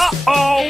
Uh-oh.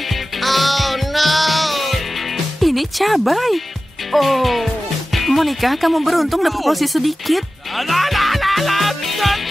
Ini cabai. Oh. Monica, kamu beruntung dapat porsi sedikit. La la la la la.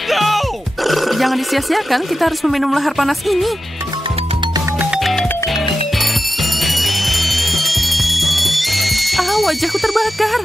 No. Jangan disia-siakan, kita harus meminum lahar panas ini. Ah, wajahku terbakar.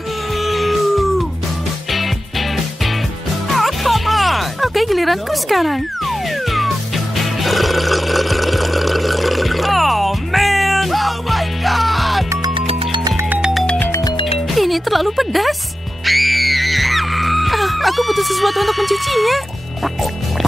Oh, come on. Oke, giliranku sekarang. Terlalu pedas. Ah, aku butuh sesuatu untuk mencucinya.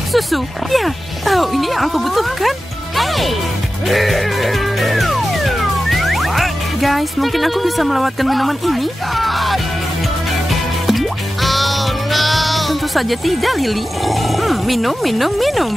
Susu, ya. Oh, ini yang aku butuhkan. Guys, mungkin aku bisa melewatkan minuman ini. Tentu saja tidak, Lily. Hmm, minum, minum, minum.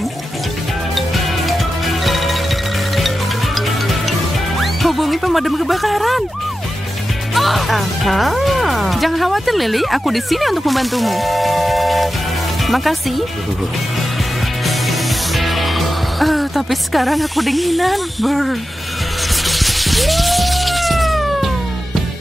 Hubungi pemadam kebakaran. Jangan khawatir, Lily. Aku di sini untuk membantumu. Makasih. Ah, tapi sekarang aku dinginan. Brr.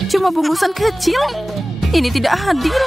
Cuma bungkusan kecil. Ini tidak adil.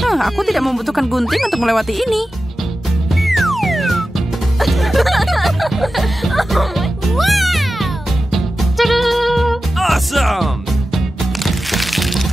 Ah, aku tidak membutuhkan gunting untuk melewati ini.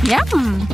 Yum.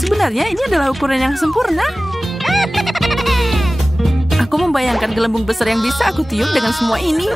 Sebenarnya ini adalah ukuran yang sempurna. Aku membayangkan gelembung besar yang bisa aku tiup dengan semua ini.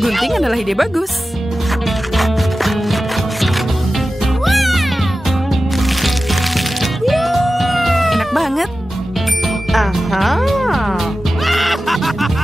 Gunting adalah ide bagus.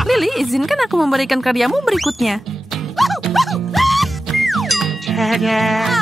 Lily, izinkan aku memberikan karyamu berikutnya.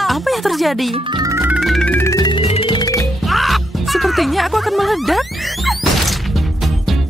Apa yang terjadi? Sepertinya aku akan meledak.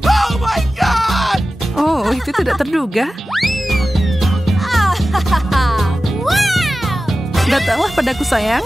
Oh, my God. Oh, itu tidak terduga. Datanglah padaku, sayang.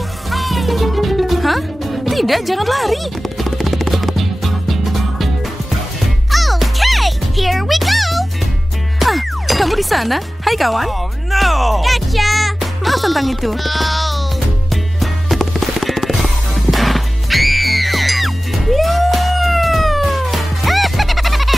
Hah? Tidak, jangan lari. Kamu di sana? Hai, kawan. Oh, no. Gotcha. Maaf tentang itu.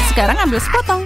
Sekarang ambil sepotong.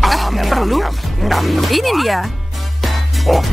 Ah, nggak perlu. Ini dia. Oh,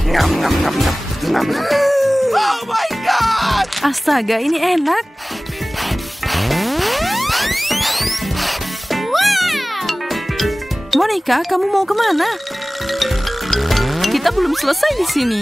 my God. Astaga, ini enak. Monica, kamu mau ke mana? Kita belum selesai di sini.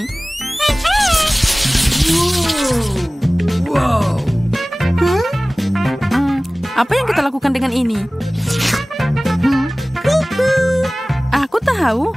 Hmm, apa yang kita lakukan dengan ini? Hmm, Aku tahu.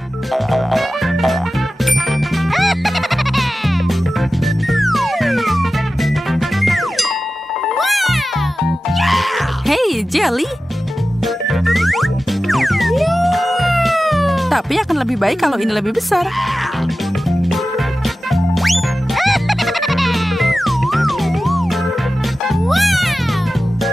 Hey, Jelly. Tapi akan lebih baik kalau ini lebih besar.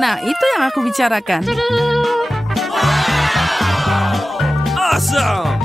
Nah, itu yang aku bicarakan. Awesome.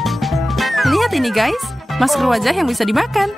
Lihat ini, guys. Masker wajah yang bisa dimakan.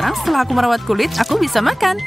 Sekarang setelah aku merawat kulit, aku bisa makan.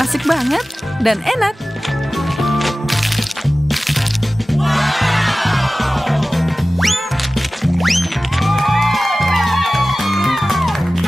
Asik banget dan enak.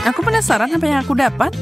Aku penasaran apa yang aku dapat.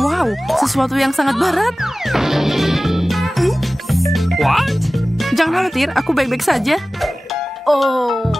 Wow, sesuatu yang sangat berat. What? Jangan khawatir, aku baik-baik saja. Oh.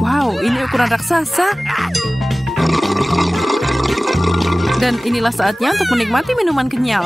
Wow, ini ukuran raksasa. Dan inilah saatnya untuk menikmati minuman kenyal.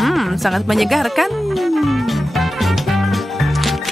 Hmm, sangat menyegarkan.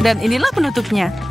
Dan inilah penutupnya.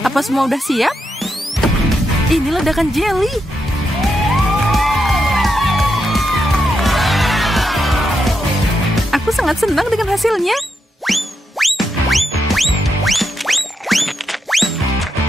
Apa semua udah siap? Ini ledakan jelly. Aku sangat senang dengan hasilnya.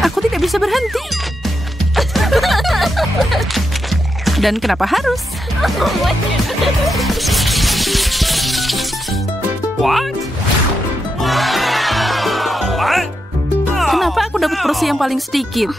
Aku tidak bisa berhenti. Dan kenapa harus? What? Porsi yang paling sedikit?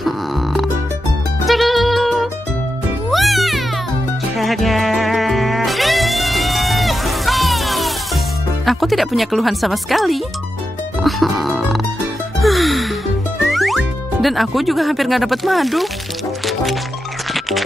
Aku tidak punya keluhan sama sekali. Dan aku juga hampir nggak dapat madu.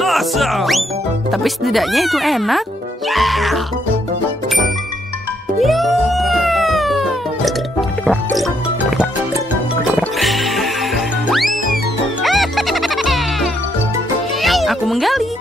Awesome! Tapi setidaknya itu enak. Aku menggali.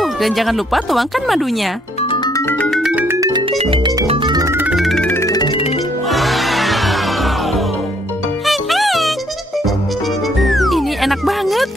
Oh, dan jangan lupa tuangkan madunya. Ini enak banget.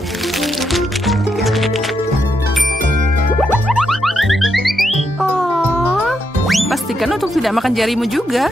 Pastikan untuk tidak makan jarimu juga.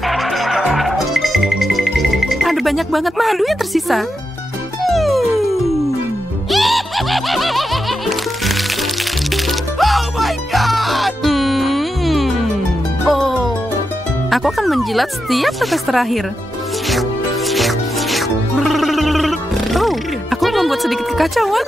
Ada banyak banget madu yang tersisa. Aku akan menjilat setiap tetes terakhir. Oh, aku membuat sedikit kekacauan.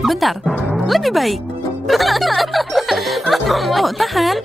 Bentar, lebih baik. Oh, tahan.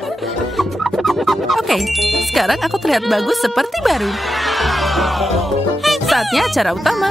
Oke, sekarang aku terlihat bagus seperti baru. Saatnya acara utama.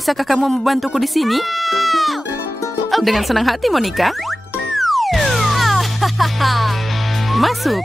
bisakah kamu membantuku di sini? Dengan senang hati, Monica. Masuk.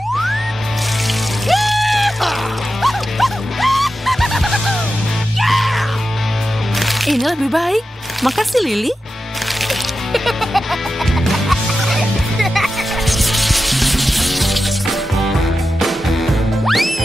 Ini lebih baik. Makasih, Lily.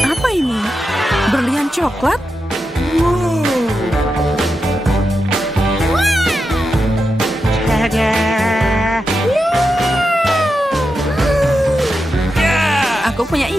Apa ini? Berlian coklat?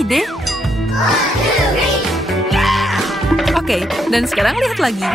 Ide. Oke, dan sekarang lihat lagi.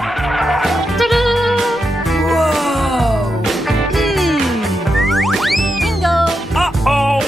Uh-oh!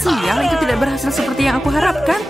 Sial, itu tidak berhasil seperti yang aku harapkan.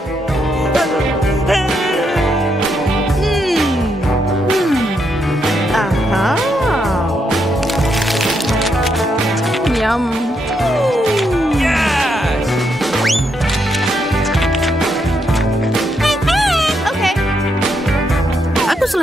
Yum.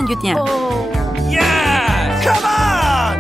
Selanjutnya. Yes! Come on!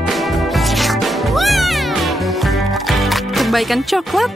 Kebaikan coklat.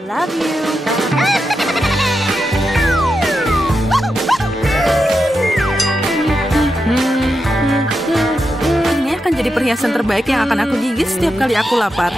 Ini akan jadi perhiasan terbaik yang akan aku gigit setiap kali aku lapar.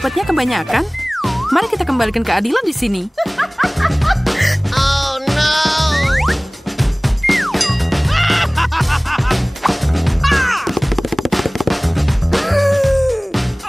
Dapatnya kebanyakan. Mari kita kembalikan keadilan di sini.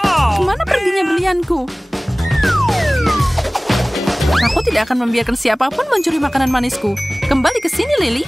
Oh, Ke mana perginya berlianku? Aku tidak akan membiarkan siapa pun mencuri makanan manisku. Kembali ke sini, Lily.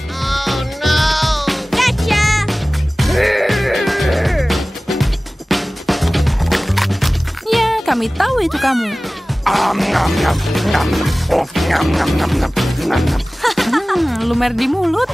Kami tahu itu kamu. Hmm, lumer di mulut.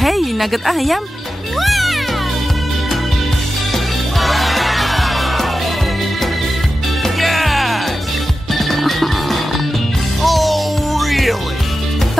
Hei, nugget ayam.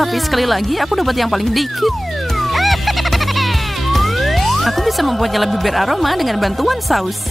Tapi sekali lagi aku dapat yang paling dikit. Aku bisa membuatnya lebih beraroma dengan bantuan saus.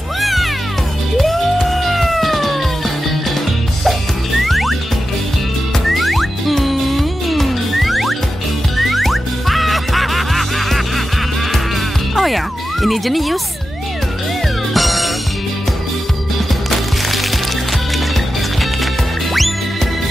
Oh ya, ini jenius.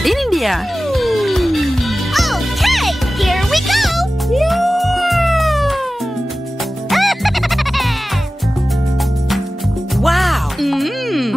Ini dia.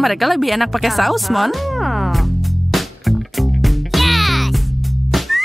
Mereka lebih enak pakai saus, Mon. yes.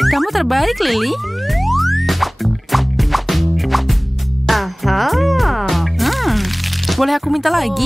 Kamu terbaik, Lily. Hmm, boleh aku minta lagi?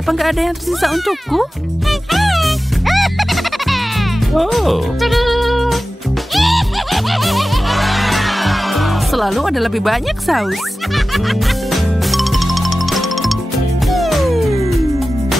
Apa nggak ada yang tersisa untukku? Oh! Selalu ada lebih banyak saus.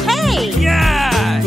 hey. Yes!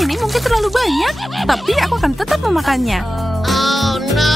Ini mungkin terlalu banyak, tapi aku akan tetap memakannya. Oh no.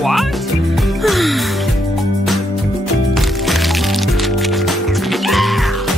What?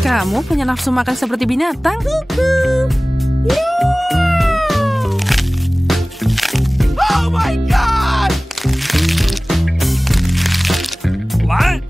Kamu punya nafsu makan seperti binatang? Oh my god! What?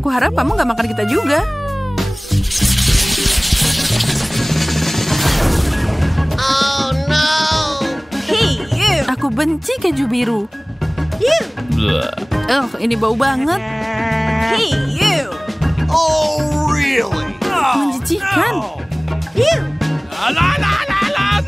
Aku harap kamu nggak makan kita juga. Oh no. Hey, you. Aku benci keju biru. You. Oh, ini bau banget. Hey, you. Oh, really? Oh, Menjijikan. no. La!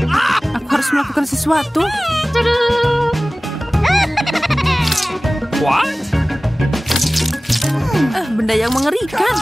Ah! Aku harus melakukan sesuatu. What? Ah, benda yang mengerikan.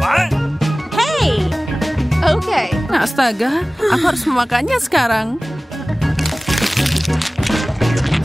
What? Hey. Okay. Nah, astaga, aku harus memakannya sekarang.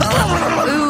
Uh,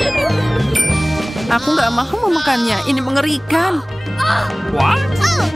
aku nggak mau memakannya. Ini mengerikan. What?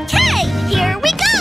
Okay, here we go.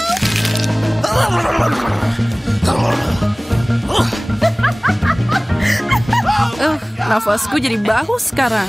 Uh, nafasku jadi bau sekarang.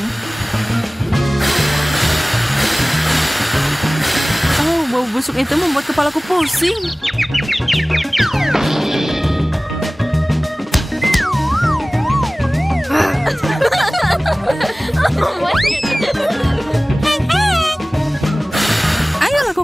Oh, bau busuk itu membuat kepalaku pusing.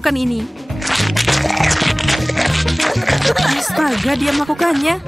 Ayo lakukan ini. Astaga, dia melakukannya.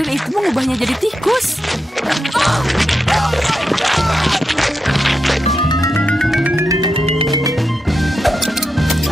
Dan itu mengubahnya jadi tikus.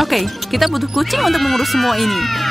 Oke, kita butuh kucing untuk mengurus semua ini.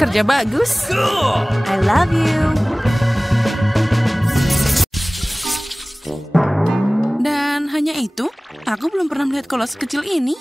Kerja bagus. I love you. Dan hanya itu, aku belum pernah melihat kola sekecil ini.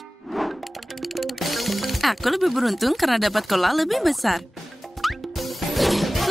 Aku lebih beruntung karena dapat kola lebih besar.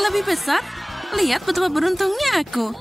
Lebih besar? Lihat betapa beruntungnya aku.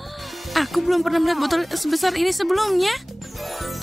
Aku belum pernah melihat botol sebesar ini sebelumnya.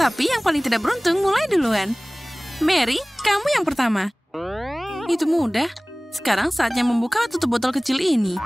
Tapi yang paling tidak beruntung mulai duluan. Mary, kamu yang pertama. Itu mudah. Sekarang saatnya membuka tutup botol kecil ini.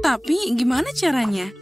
Tapi gimana caranya?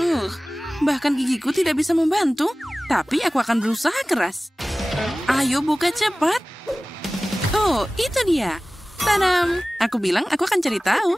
Uh, bahkan gigiku tidak bisa membantu, tapi aku akan berusaha keras. Ayo buka cepat. Oh, itu dia. Tanam. Aku bilang aku akan cari tahu.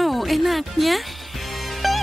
Oh, enaknya.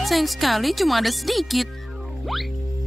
Sayang sekali cuma ada sedikit.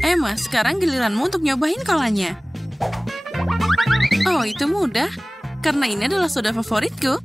Emma, sekarang giliranmu untuk nyobain kolanya. Oh, itu mudah. Karena ini adalah soda favoritku.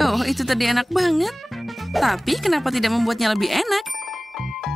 Oh, itu tadi enak banget. Tapi kenapa tidak membuatnya lebih enak?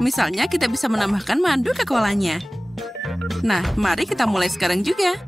Misalnya kita bisa menambahkan madu ke kolanya. Nah, mari kita mulai sekarang juga.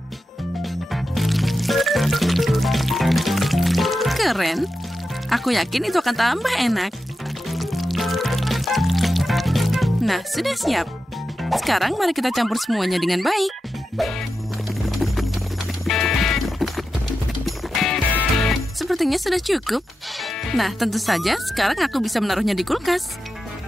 Keren. Aku yakin itu akan tambah enak. Nah, sudah siap. Sekarang mari kita campur semuanya dengan baik. Sepertinya sudah cukup. Nah, tentu saja sekarang aku bisa menaruhnya di kulkas.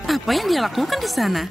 Apa yang dia lakukan di sana?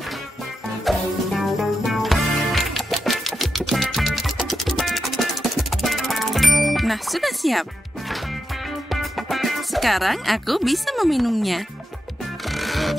Nah, sudah siap. Sekarang aku bisa meminumnya.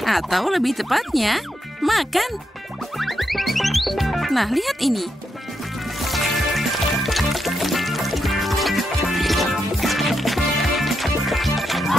Atau lebih tepatnya, makan. Nah, lihat ini.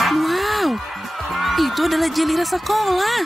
Wow, itu adalah jeli rasa cola.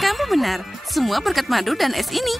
Kamu benar, semua berkat madu dan es ini.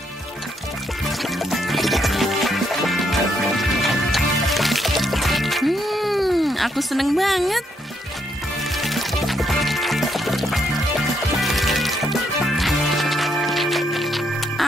Hmm, aku seneng banget.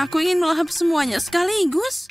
Aku ingin melahap semuanya sekaligus.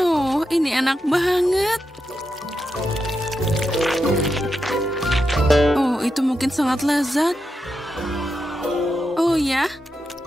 Oh, ini enak banget. Oh, itu mungkin sangat lezat. Oh ya?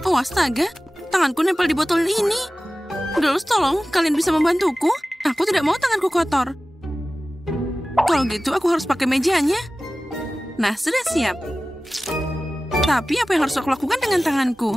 Oh astaga, tanganku nempel di botol ini. Dolus, tolong, kalian bisa membantuku? Aku tidak mau tanganku kotor. Kalau gitu, aku harus pakai mejanya. Nah, sudah siap. Tapi apa yang harus aku lakukan dengan tanganku?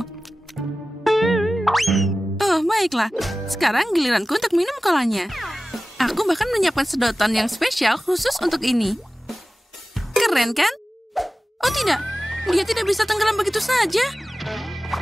Oh, baiklah. Sekarang giliranku untuk minum kolanya. Aku bahkan menyiapkan sedotan yang spesial khusus untuk ini. Keren kan? Oh tidak, dia tidak bisa tenggelam begitu saja.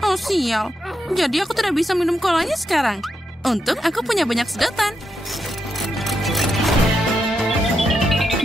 Oh sial, jadi aku tidak bisa minum kolanya sekarang. Untung aku punya banyak sedotan.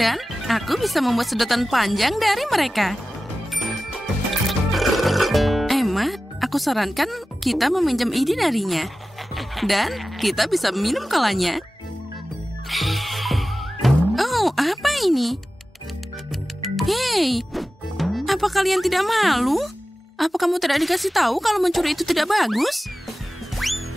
Dan aku bisa membuat sedotan panjang dari mereka. Emma, aku sarankan kita meminjam ide darinya. Dan kita bisa minum kolanya. Oh, apa ini? Hei, apa kalian tidak malu? Apa kamu tidak dikasih tahu kalau mencuri itu tidak bagus?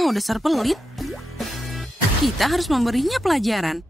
Oh, dasar pelit. Kita harus memberinya pelajaran.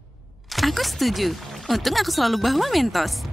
Aku setuju. Untung aku selalu bawa mentos.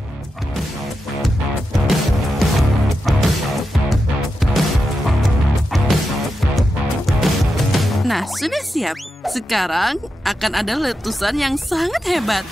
Nah, sudah siap. Sekarang akan ada letusan yang sangat hebat.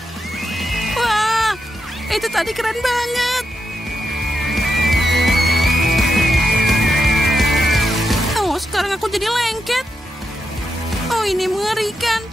Wah, itu tadi keren banget. Oh, sekarang aku jadi lengket. Oh, ini mengerikan.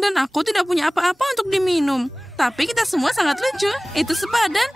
Dan aku tidak punya apa-apa untuk diminum. Tapi kita semua sangat lucu. Itu sepadan.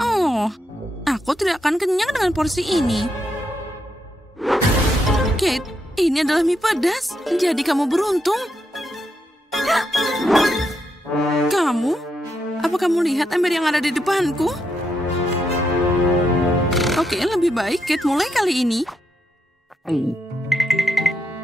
Oh, aku tidak akan kenyang dengan porsi ini. Kate, ini adalah mie pedas. Jadi kamu beruntung. Kamu? Apa kamu lihat ember yang ada di depanku? Oke, lebih baik Kate mulai kali ini.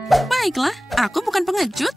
Baiklah, aku bukan pengecut.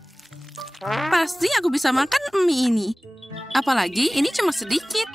Pasti aku bisa makan mie ini. Apalagi ini cuma sedikit.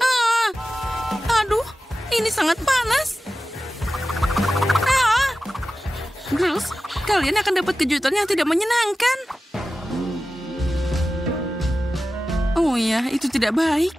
Ah, aduh, ini sangat panas. Ah, Girls, kalian akan dapat kejutan yang tidak menyenangkan. Oh ya, itu tidak baik.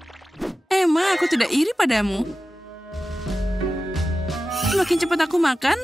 Emma, aku tidak iri padamu. Makin cepat aku makan,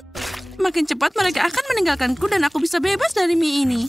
makin cepat mereka akan meninggalkanku dan aku bisa bebas dari mie ini.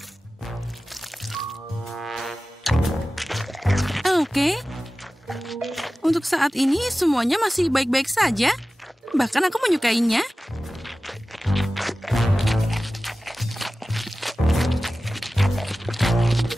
Oke. Untuk saat ini semuanya masih baik-baik saja. Bahkan aku menyukainya.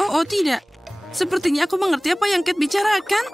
Oh, oh tidak. Sepertinya aku mengerti apa yang Kate bicarakan.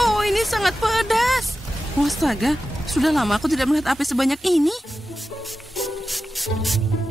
Oh, ini sangat pedas. Wastaga, sudah lama aku tidak melihat api sebanyak ini.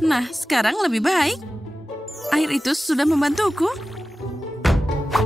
Nah, sekarang lebih baik. Air itu sudah membantuku.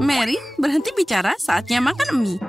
Mary, berhenti bicara saatnya makan mie.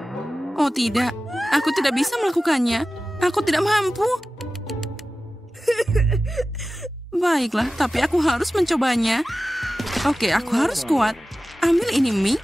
Oh tidak, aku tidak bisa melakukannya. Aku tidak mampu. Baiklah, tapi aku harus mencobanya. Oke, aku harus kuat. Ambil ini mie.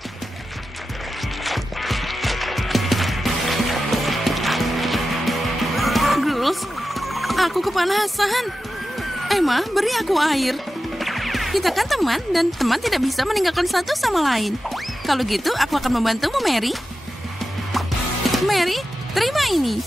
Girls, aku kepanasan. Emma, beri aku air. Kita kan teman dan teman tidak bisa meninggalkan satu sama lain. Kalau gitu, aku akan membantumu, Mary. Mary, terima ini.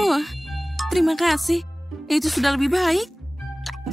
Wah, terima kasih. Itu sudah lebih baik.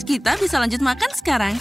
Kita bisa lanjut makan sekarang.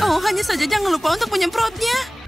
Oh, hanya saja jangan lupa untuk menyemprotnya.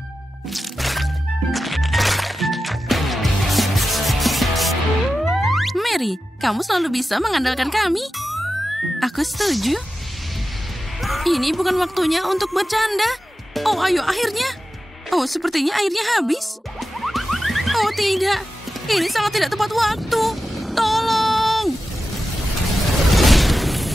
Kamu selalu bisa mengandalkan kami. Aku setuju. Ini bukan waktunya untuk bercanda. Oh, ayo akhirnya. Oh, sepertinya airnya habis. Oh, tidak. Ini sangat tidak tepat waktu. Tolong.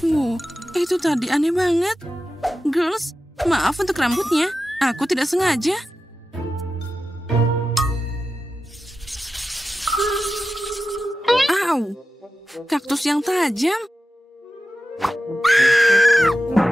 Uh, itu tadi aneh banget. Girls, maaf untuk rambutnya. Aku tidak sengaja. Au, kaktus yang tajam.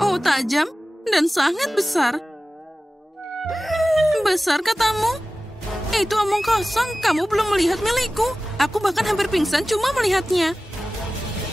Oh, tajam dan sangat besar. Besar katamu? Itu omong kosong, kamu belum melihat milikku. Aku bahkan hampir pingsan cuma melihatnya.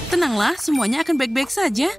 Tenanglah, semuanya akan baik-baik saja.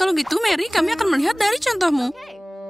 Kalau gitu, Mary, kami akan melihat dari contohmu.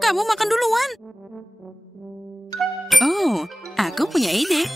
Kamu makan duluan. Oh, aku punya ide.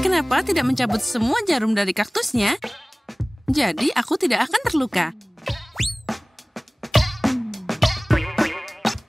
Kenapa tidak mencabut semua jarum dari kaktusnya? Jadi aku tidak akan terluka.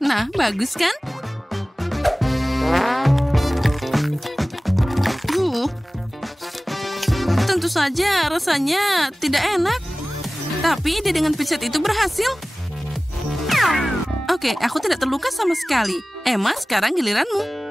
Nah, bagus kan? Uh, tentu saja rasanya tidak enak. Tapi ide dengan pijat itu berhasil. Oke, aku tidak terluka sama sekali. Emma, sekarang giliranmu.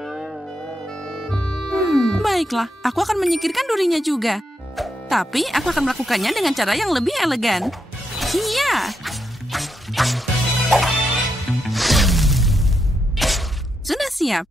Baiklah, aku akan menyingkirkan durinya juga. Tapi aku akan melakukannya dengan cara yang lebih elegan. Iya. Sudah siap.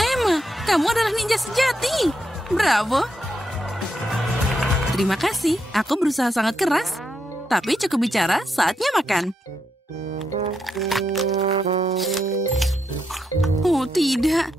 Emma, kamu adalah ninja sejati. Bravo. Terima kasih, aku berusaha sangat keras. Tapi cukup bicara, saatnya makan. Oh, tidak.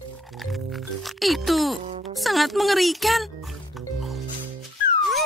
Itu sangat mengerikan.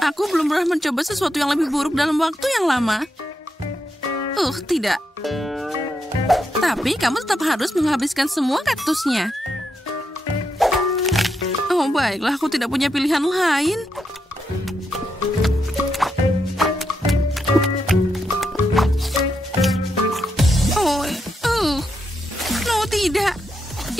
Aku belum pernah mencoba sesuatu yang lebih buruk dalam waktu yang lama. Uh, tidak. Tapi kamu tetap harus menghabiskan semua kaktusnya. Oh, baiklah, aku tidak punya pilihan lain.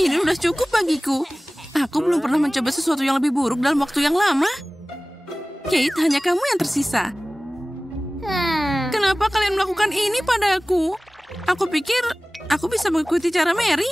Ini udah cukup bagiku. Aku belum pernah mencoba sesuatu yang lebih buruk dalam waktu yang lama. Kate, hanya kamu yang tersisa. Kenapa kalian melakukan ini padaku? Aku pikir aku bisa mengikuti cara Mary.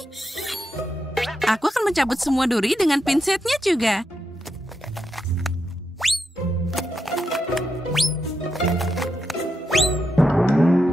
Aku akan mencabut semua duri dengan pinsetnya juga.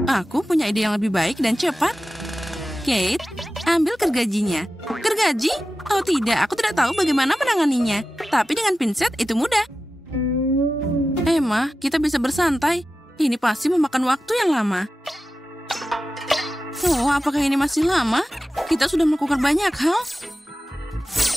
Aku punya ide yang lebih baik dan cepat. Kate, ambil gergajinya. Gergaji? Oh tidak, aku tidak tahu bagaimana menanganinya. Tapi dengan pinset itu mudah. Emma, kita bisa bersantai. Ini pasti memakan waktu yang lama. Oh, apakah ini masih lama? Kita sudah melakukan banyak hal.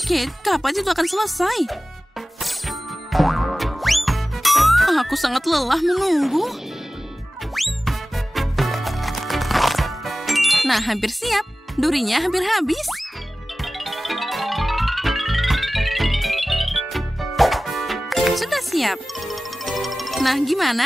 Kate, kapan itu akan selesai? Aku sangat lelah menunggu. Nah, hampir siap. Durinya hampir habis. Sudah siap. Nah, gimana?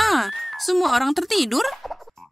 Ah, semua orang tertidur?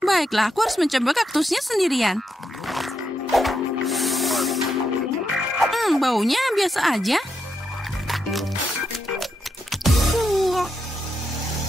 Baiklah, aku harus mencoba kaktusnya sendirian. Hmm, baunya biasa aja.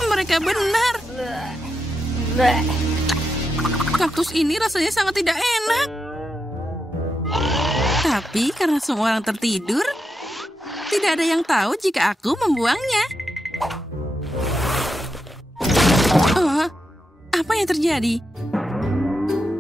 Mereka benar. Kaktus ini rasanya sangat tidak enak. Tapi karena semua orang tertidur, tidak ada yang tahu jika aku membuangnya. Oh, apa yang terjadi?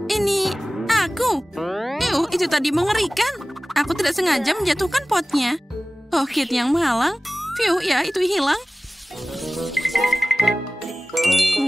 Ini aku. Ew, itu tadi mengerikan. Aku tidak sengaja menjatuhkan potnya. Oh, kit yang malang. Phew, ya itu hilang.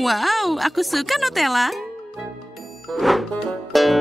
Wow, aku suka Nutella.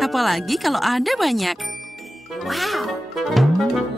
Apalagi kalau ada banyak.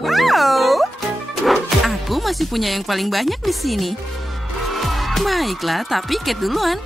Wow! Aku masih punya yang paling banyak di sini. Baiklah, tapi Kate duluan.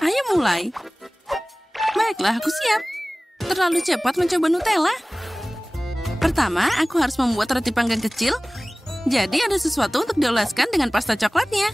Ayo mulai. Baiklah, aku siap. Terlalu cepat mencoba Nutella. Pertama, aku harus membuat roti panggang kecil. Jadi ada sesuatu untuk dioleskan dengan pasta coklatnya.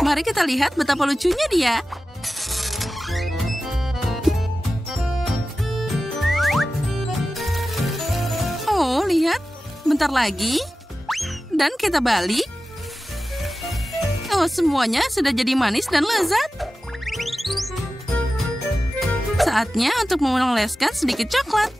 Mari kita lihat betapa lucunya dia. Oh, lihat. Bentar lagi. Dan kita balik. Oh, semuanya sudah jadi manis dan lezat. Saatnya untuk mengoleskan sedikit coklat.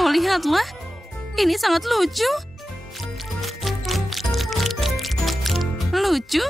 Oh, lihatlah. Ini sangat lucu. Lucu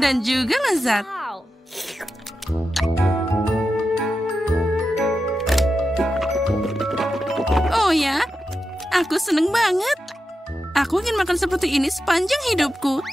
dan juga lezat. Aku seneng banget. Aku ingin makan seperti ini sepanjang hidupku.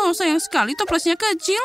Oh, sayang sekali toplesnya kecil.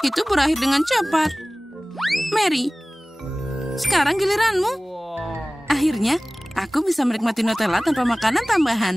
Itu berakhir dengan cepat. Mary, sekarang giliranmu. Akhirnya, aku bisa menikmati Nutella tanpa makanan tambahan.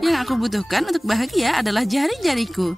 Yang aku butuhkan untuk bahagia adalah jari-jariku.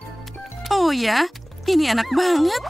Oh ya, ini enak banget.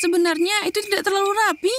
Sebenarnya itu tidak terlalu rapi.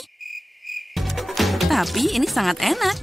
Tapi ini sangat enak.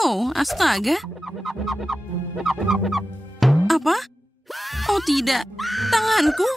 Oh, astaga. Apa? Oh tidak, tanganku.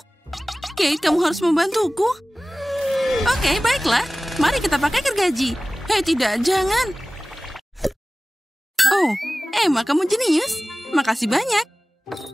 Kate, kamu harus membantuku. Oke, baiklah. Mari kita pakai gergaji. Hei, tidak, jangan. Oh, Emma, kamu jenius. Makasih banyak.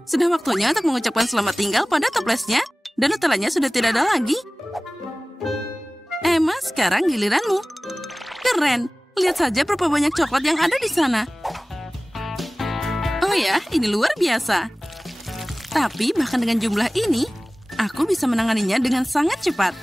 Sudah waktunya untuk mengucapkan selamat tinggal pada toplesnya, dan Nutellanya sudah tidak ada lagi. Emma, sekarang giliranmu. Keren. Lihat saja berapa banyak coklat yang ada di sana. Oh ya, ini luar biasa. Tapi bahkan dengan jumlah ini, aku bisa menanganinya dengan sangat cepat.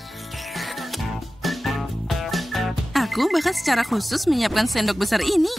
Aku bahkan secara khusus menyiapkan sendok besar ini.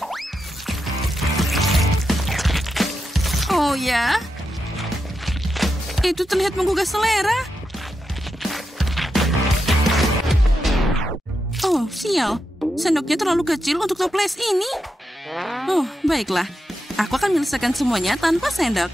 Ya, itu terlihat menggugah selera. Oh, sial. Sendoknya terlalu kecil untuk toples ini. Oh, baiklah. Aku akan menyelesaikan semuanya tanpa sendok.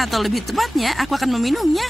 Atau lebih tepatnya, aku akan meminumnya.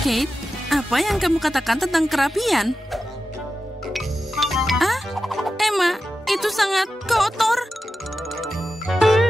Kate, apa yang kamu katakan tentang kerapian? Itu sangat kotor.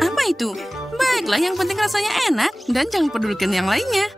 Apa itu? Baiklah, yang penting rasanya enak dan jangan pedulikan yang lainnya.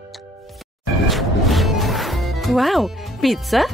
Wow, pizza?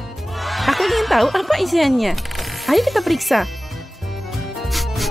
Aku ingin tahu apa isiannya. Ayo kita periksa.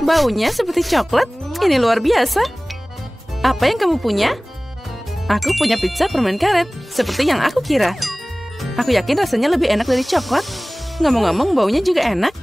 Baunya seperti coklat. Ini luar biasa. Apa yang kamu punya? Aku punya pizza permen karet, seperti yang aku kira. Aku yakin rasanya lebih enak dari coklat. Ngomong-ngomong, baunya juga enak.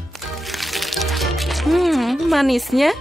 Hmm, manisnya.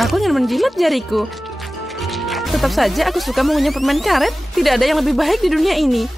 Aku ingin menjilat jariku. Tetap saja aku suka mengunyah permen karet. Tidak ada yang lebih baik di dunia ini.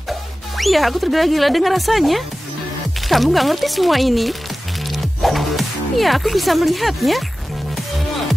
Ya, aku tergila-gila dengan rasanya. Kamu nggak ngerti semua ini. Ya, aku bisa melihatnya.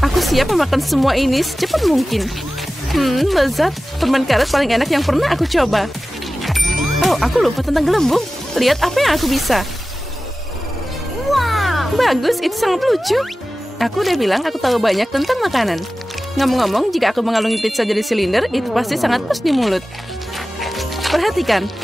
Aku siap memakan semua ini secepat mungkin. Hmm, lezat. Permen karet paling enak yang pernah aku coba. Oh, aku lupa tentang gelembung. Lihat apa yang aku bisa. Bagus, itu sangat lucu. Aku udah bilang aku tahu banyak tentang makanan. Ngomong-ngomong, jika aku mengalungi pizza jadi silinder, itu pasti sangat pas di mulut. Perhatikan.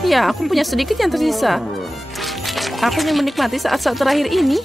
Ya, aku punya sedikit yang tersisa. Aku ingin menikmati saat-saat terakhir ini.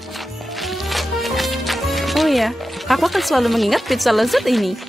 Oh ya, aku akan selalu mengingat pizza lezat ini.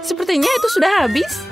Sepertinya itu sudah habis.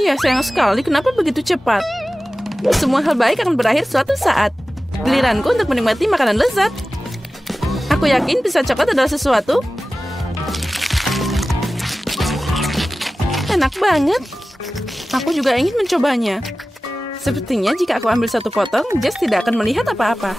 Ya sayang sekali, kenapa begitu cepat? Semua hal baik akan berakhir suatu saat. Giliranku untuk menikmati makanan lezat. Aku yakin pizza coklat adalah sesuatu. Enak banget. Aku juga ingin mencobanya. Sepertinya jika aku ambil satu potong, Jess tidak akan melihat apa-apa.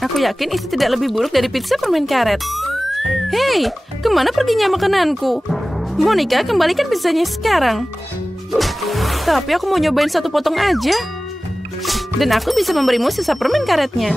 Aku yakin itu tidak lebih buruk dari pizza permen karet. Hei, ke mana perginya makananku? Monica, kembalikan pizzanya sekarang. Tapi aku mau nyobain satu potong aja. Dan aku bisa memberimu sisa permen karetnya.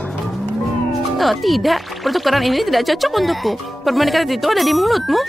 Oh tidak, pertukaran ini tidak cocok untukku. Permen karet itu ada di mulutmu.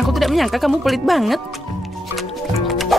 Aku tidak menyangka kamu pelit banget.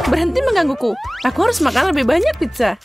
Berhenti menggangguku. Aku harus makan lebih banyak pizza.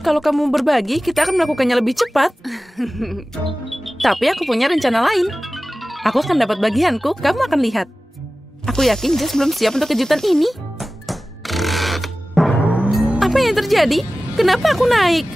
Kalau kamu berbagi, kita akan melakukannya lebih cepat. Tapi aku punya rencana lain. Aku akan dapat bagianku, kamu akan lihat. Aku yakin Jess belum siap untuk kejutan ini. Apa yang terjadi? Kenapa aku naik?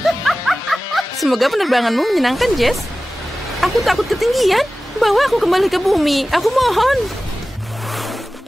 Semoga penerbanganmu menyenangkan, Jess. Aku takut ketinggian. Bawa aku kembali ke bumi. Aku mohon.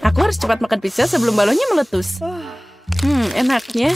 Aku harus cepat makan pizza sebelum balonnya meletus. Hmm, enaknya.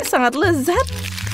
Sangat lezat.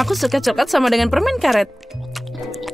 Aku suka coklat sama dengan permen karet.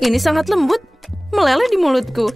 Ini sangat lembut, meleleh di mulutku.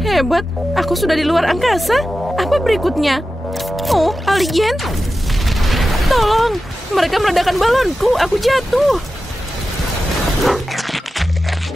Hebat, aku sudah di luar angkasa. Apa berikutnya? Oh, alien. Tolong, mereka meledakkan balonku. Aku jatuh.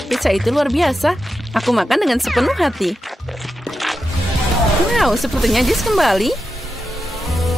Pizza itu luar biasa. Aku makan dengan sepenuh hati. Wow, sepertinya Jess kembali.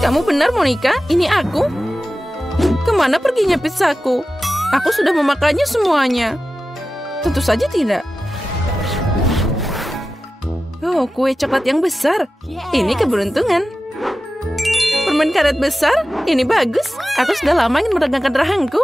Kamu benar, Monica. Ini aku. Ke mana perginya pizzaku? Aku sudah memakannya semuanya. Tentu saja tidak. Oh, kue coklat yang besar. Ini keberuntungan. Permen karet besar? Ini bagus. Aku sudah lama ingin meregangkan rahangku.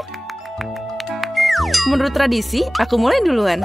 Menurut tradisi, aku mulai duluan.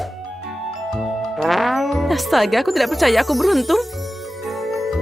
Astaga, aku tidak percaya aku beruntung.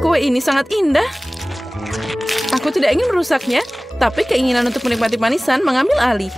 Kue ini sangat indah. Aku tidak ingin merusaknya, tapi keinginan untuk menikmati manisan mengambil alih.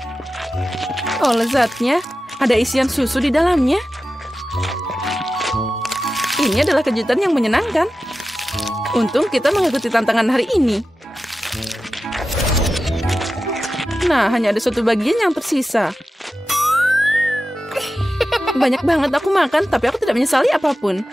Oh, lezatnya. Ada isian susu di dalamnya. Ini adalah kejutan yang menyenangkan. Untung kita mengikuti tantangan hari ini. Nah, hanya ada satu bagian yang tersisa. Banyak banget aku makan, tapi aku tidak menyesali apa pun.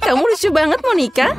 Kamu lucu banget, Monica.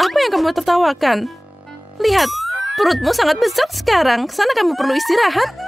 Apa yang kamu tertawakan? Lihat, perutmu sangat besar sekarang. Sana kamu perlu istirahat.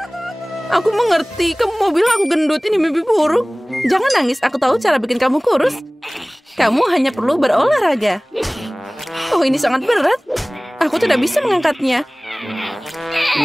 Aku mengerti, kamu mau bilang aku gendut, ini mimpi buruk. Jangan nangis, aku tahu cara bikin kamu kurus. Kamu hanya perlu berolahraga. Oh, ini sangat berat. Aku tidak bisa mengangkatnya.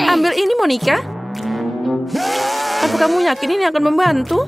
Ambil ini, Monica. Apa kamu yakin ini akan membantu?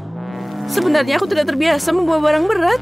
Sebenarnya aku tidak terbiasa membawa barang berat.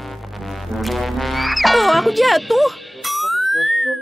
Oh, aku jatuh.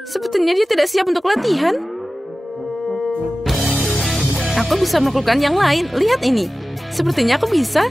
Sepertinya dia tidak siap untuk latihan. Aku bisa melakukan yang lain. Lihat ini. Sepertinya aku bisa.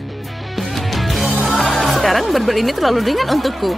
Sekarang barbel ini terlalu ringan untukku.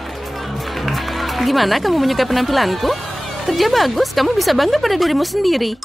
Gimana kamu menyukai penampilanku? Kerja bagus, kamu bisa bangga pada dirimu sendiri.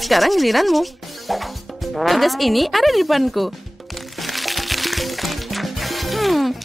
Sekarang giliranmu. Tugas ini ada di depanku. Hmm,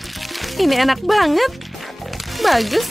ini enak banget. Bagus.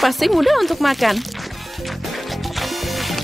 Pasti mudah untuk makan.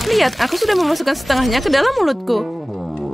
Lihat, aku sudah memasukkan setengahnya ke dalam mulutku.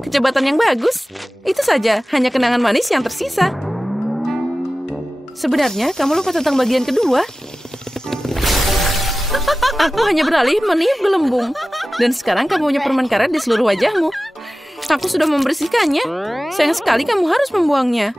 Kecepatan yang bagus. Itu saja, hanya kenangan manis yang tersisa. Sebenarnya, kamu lupa tentang bagian kedua. Aku hanya beralih meniup gelembung. Dan sekarang kamu punya permen karet di seluruh wajahmu. Aku sudah membersihkannya. Sayang sekali kamu harus membuangnya.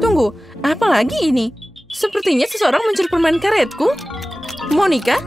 Tunggu, apa lagi ini? Sepertinya seseorang mencuri permen karetku. Monica,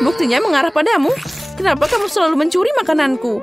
buktinya mengarah padamu. Kenapa kamu selalu mencuri makananku?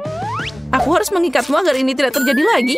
Aku harus mengikatmu agar ini tidak terjadi lagi.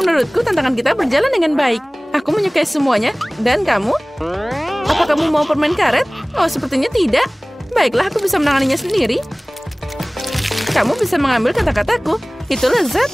Menurutku tantangan kita berjalan dengan baik. Aku menyukai semuanya. Dan kamu? Apa kamu mau permen karet? Oh, sepertinya tidak. Baiklah, aku bisa menanganinya sendiri. Kamu bisa mengambil kata-kataku. Itu lezat.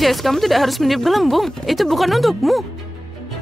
Jess, kamu tidak harus meniup gelembung. Itu bukan untukmu.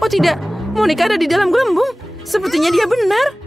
Oh tidak, Monica ada di dalam gelembung. Sepertinya dia benar.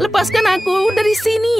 Lepaskan aku dari sini.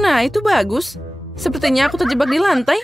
Nah, itu bagus. Sepertinya aku terjebak di lantai.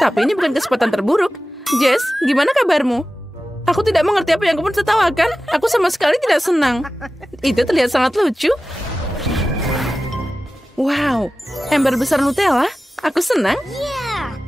Tapi ini bukan kesempatan terburuk. Jess, gimana kabarmu? Aku tidak mengerti apa yang kamu tertawakan. Aku sama sekali tidak senang. Itu terlihat sangat lucu. Wow, ember besar Nutella. Aku senang.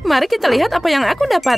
Mari kita lihat apa yang aku dapat.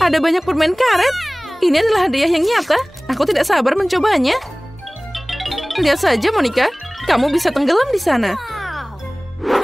Ada banyak permen karet. Ini adalah hadiah yang nyata. Aku tidak sabar mencobanya. Lihat saja, Monica. Kamu bisa tenggelam di sana.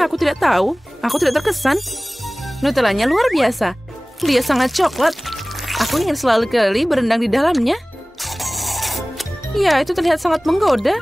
Aku tidak tahu. Aku tidak terkesan. Nutellanya luar biasa. Dia sangat coklat. Aku ingin selalu kali berendang di dalamnya. Ya, itu terlihat sangat menggoda.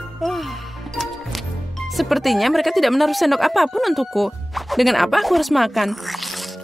Sepertinya mereka tidak menaruh sendok apa pun untukku. Dengan apa aku harus makan?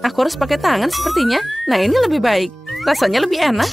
Aku harus pakai tangan sepertinya. Nah, ini lebih baik. Rasanya lebih enak.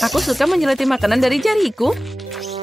Aku suka menjelati makanan dari jariku.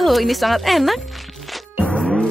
Oh, ini sangat enak.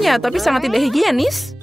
Ya, tapi sangat tidak higienis.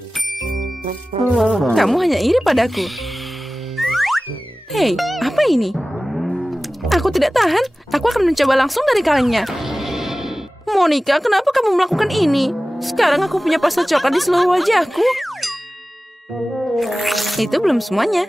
Kamu hanya iri padaku. Hei, apa ini? Aku tidak tahan. Aku akan mencoba langsung dari kalengnya. Monica, kenapa kamu melakukan ini? Sekarang aku punya pasta coklat di seluruh wajahku. Itu belum semuanya.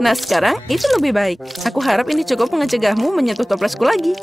Nah, sekarang itu lebih baik. Aku harap ini cukup mengecegahmu menyentuh toplesku lagi.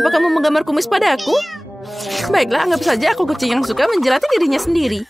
Apa kamu menggambar kumis padaku? Baiklah, anggap saja aku kucing yang suka menjelati dirinya sendiri.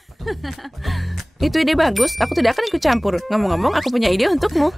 Itu ide bagus, aku tidak akan ikut campur. Ngomong-ngomong, aku punya ide untukmu.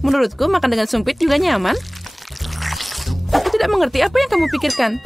Menurutku, makan dengan sumpit juga nyaman. Aku tidak mengerti apa yang kamu pikirkan.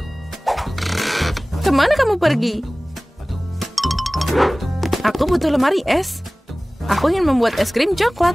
Ke mana kamu pergi? Aku butuh lemari es. Aku ingin membuat es krim coklat.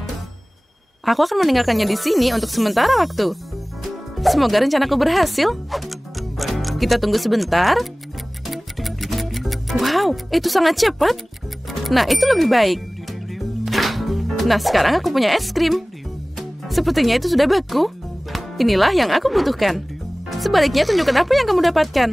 Aku akan meninggalkannya di sini untuk sementara waktu. Semoga rencanaku berhasil. Kita tunggu sebentar. Wow, itu sangat cepat. Nah, itu lebih baik. Nah, sekarang aku punya es krim. Sepertinya itu sudah beku. Inilah yang aku butuhkan. Sebaliknya, tunjukkan apa yang kamu dapatkan.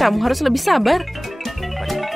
Kamu harus lebih sabar.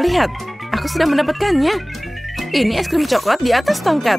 Lihat, aku sudah mendapatkannya. Ini es krim coklat di atas tongkat.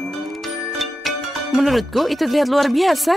Menurutku, itu terlihat luar biasa.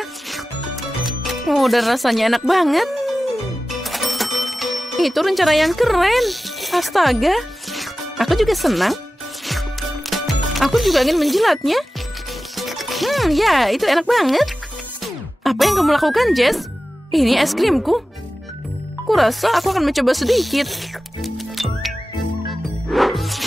Oh, dan rasanya enak banget. Itu rencana yang keren. Astaga. Aku juga senang. Aku juga ingin menjilatnya. Hmm, ya, itu enak banget. Apa yang kamu lakukan, Jess? Ini es krimku. Kurasa aku akan mencoba sedikit.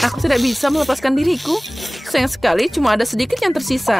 Aku tidak bisa melepaskan diriku. Sayang sekali cuma ada sedikit yang tersisa.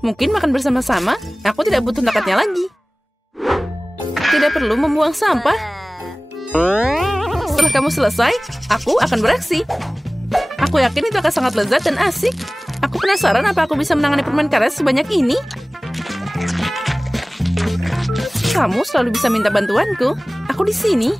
Mungkin makan bersama-sama, aku tidak butuh nakatnya lagi. Tidak perlu membuang sampah. Setelah kamu selesai, aku akan beraksi. Aku yakin itu akan sangat lezat dan asik. Aku penasaran apa aku bisa menangani permen karet sebanyak ini. Kamu selalu bisa minta bantuanku. Aku di sini.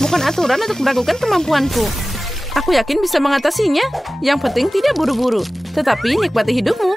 Bukan aturan untuk meragukan kemampuanku. Aku yakin bisa mengatasinya. Yang penting tidak buru-buru, tetapi nikmati hidupmu.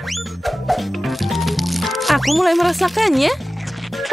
Aku mulai merasakannya.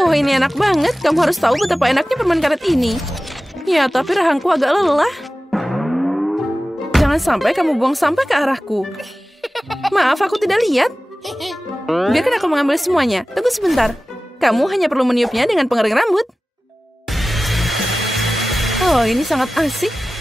Oh, ini enak banget. Kamu harus tahu betapa enaknya permen karet ini. Ya, tapi rahangku agak lelah. Jangan sampai kamu buang sampah ke arahku. Maaf, aku tidak lihat. Biarkan aku mengambil semuanya. Tunggu sebentar. Kamu hanya perlu meniupnya dengan pengering rambut. Oh, ini sangat asik.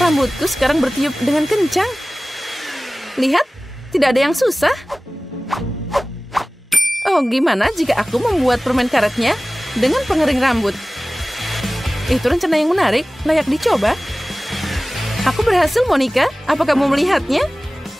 Rambutku sekarang bertiup dengan kencang. Lihat, tidak ada yang susah. Oh, gimana jika aku membuat permen karetnya dengan pengering rambut? Itu rencana yang menarik, layak dicoba. Aku berhasil, Monica. Apa kamu melihatnya?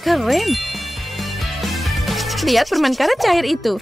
Keren. Lihat permen karet cair itu.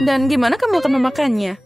Dan gimana kamu akan memakannya?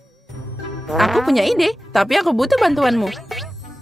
Aku punya ide, tapi aku butuh bantuanmu.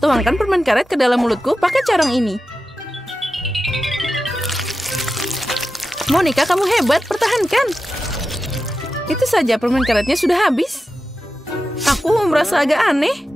Tuangkan permen karet ke dalam mulutku pakai corong ini. Monica, kamu hebat, pertahankan. Itu saja permen karetnya sudah habis. Aku merasa agak aneh.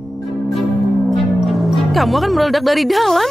Kamu akan meledak dari dalam.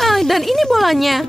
Ah, dan ini bolanya.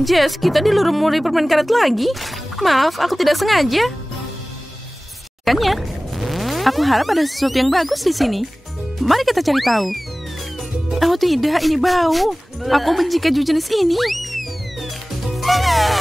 Jess, kita dilurumuri permen karet lagi. Maaf, aku tidak sengaja. Kan ya? Aku harap ada sesuatu yang bagus di sini. Mari kita cari tahu. Oh tidak, ini bau. Aku benci keju jenis ini.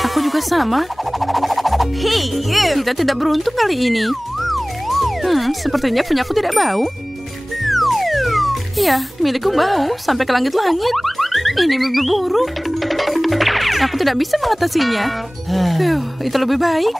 Aku juga sama. Kita tidak beruntung kali ini. Hmm, sepertinya punyaku tidak bau. Iya, milikku bau sampai ke langit-langit. Ini mimpi buruk. Aku tidak bisa mengatasinya. Itu lebih baik.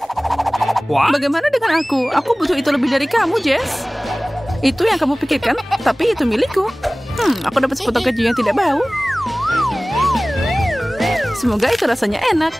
What? Bagaimana dengan aku? Aku butuh itu lebih dari kamu, Jess. Itu yang kamu pikirkan, tapi itu milikku. Hmm, aku dapat sepotong keju yang tidak bau. Semoga itu rasanya enak.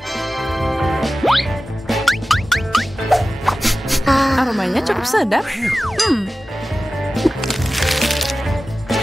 Aromanya cukup sedap. Hmm.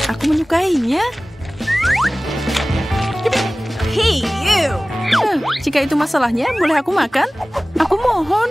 Aku menyukainya. Hey, you! Eh, jika itu masalahnya, boleh aku makan? Aku mohon.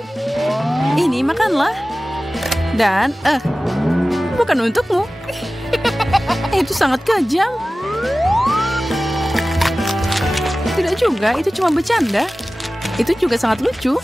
Ini makanlah. Dan, eh, bukan untukmu. itu sangat kejam. Tidak juga, itu cuma bercanda. Itu juga sangat lucu.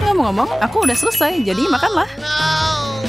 Ngomong-ngomong, aku udah selesai, jadi makanlah.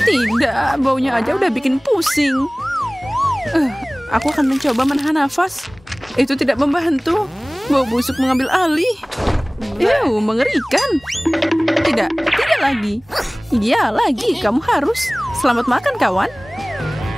Tidak, baunya aja udah bikin pusing. Eh, aku akan mencoba menahan nafas. Itu tidak membantu. Bau busuk mengambil alih. Ew, mengerikan. Tidak, tidak lagi. Iya, lagi. Kamu harus. Selamat makan, kawan.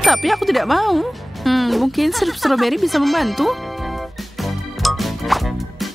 Tapi aku tidak mau. Hmm, mungkin sirup stroberi bisa membantu.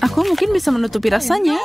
Aku mungkin bisa menutupi rasanya.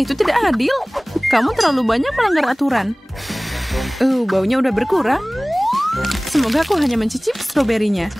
Itu tidak adil. Kamu terlalu banyak melanggar aturan. Uh, baunya udah berkurang. Semoga aku hanya mencicip stroberinya.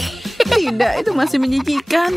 Tidak, itu masih menjijikan.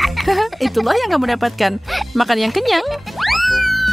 Itulah yang kamu dapatkan. Makan yang kenyang.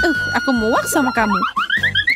Uh, aku muak sama kamu.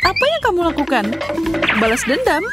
Apa yang kamu lakukan? Balas dendam?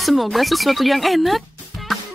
Semoga sesuatu yang enak.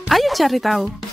Ayo cari tahu.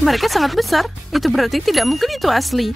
Mereka sangat besar. Itu berarti tidak mungkin itu asli.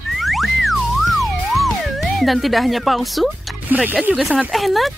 Dan tidak hanya palsu, mereka juga sangat enak.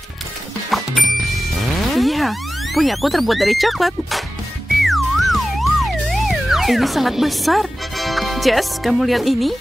Iya, punyaku terbuat dari coklat. Ini sangat besar. Jess, kamu lihat ini?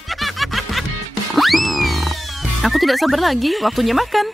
Aku tidak sabar lagi, waktunya makan.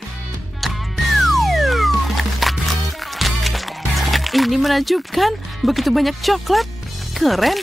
Ini menakjubkan, begitu banyak coklat. Keren.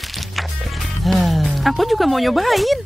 Aku juga mau nyobain.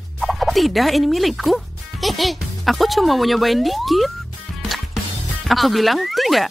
Tidak, ini milikku. Aku cuma mau nyobain dikit. Aku bilang tidak.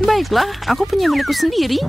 Baiklah, aku punya milikku sendiri.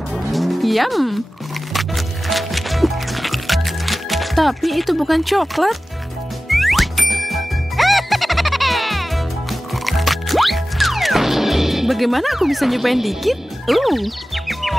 Yum. Tapi itu bukan coklat. Bagaimana aku bisa nyobain dikit? Uh,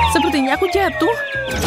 sepertinya aku jatuh.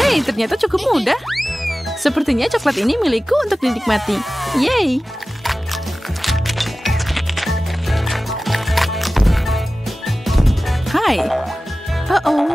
Hei, ternyata cukup mudah. Sepertinya coklat ini milikku untuk dinikmati. Yeay! Hai. Uh-oh.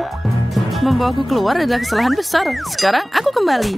Membawaku keluar adalah kesalahan besar. Sekarang aku kembali.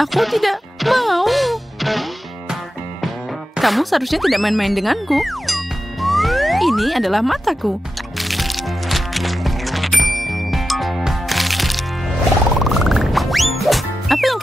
Aku tidak mau. Kamu seharusnya tidak main-main denganku. Ini adalah mataku.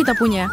Kita punya?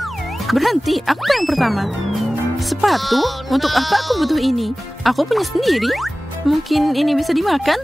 Berhenti, aku yang pertama. Sepatu? Untuk apa aku butuh ini? Aku punya sendiri. Mungkin ini bisa dimakan?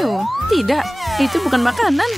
Ew, tidak. Itu bukan makanan.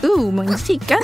Uh, menjijikan.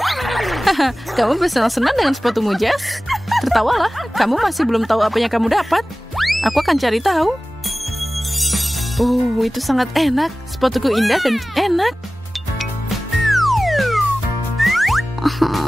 Haha, kamu bersenang-senang dengan sepatumu, Jess. Tertawalah, kamu masih belum tahu apa yang kamu dapat. Aku akan cari tahu. Uh, itu sangat enak. Sepatuku indah dan enak.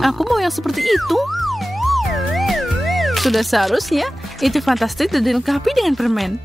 Aku mau yang seperti itu. Sudah seharusnya itu fantastis dan dilengkapi dengan permen.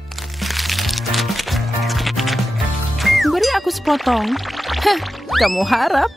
Beri aku sepotong. Heh, kamu harap?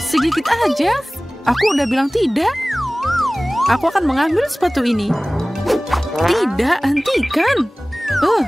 Sedikit aja. Aku udah bilang tidak. Aku akan mengambil sepatu ini. Tidak, hentikan. Uh,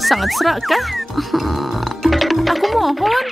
sangat serakah. Aku mohon.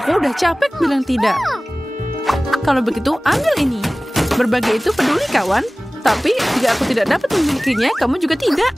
Aku udah capek bilang tidak. Kalau begitu, ambil ini. Berbagi itu peduli, kawan. Tapi jika aku tidak dapat memilikinya, kamu juga tidak.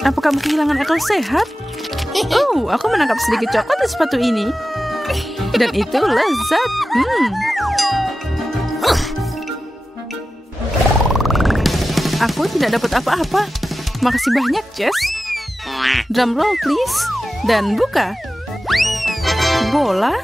Apa kamu kehilangan akal sehat? Oh, aku menangkap sedikit coklat di sepatu ini. Dan itu lezat. Hmm. Aku tidak dapat apa-apa. Makasih banyak, Jess. Drum roll, please. Dan buka. Bola?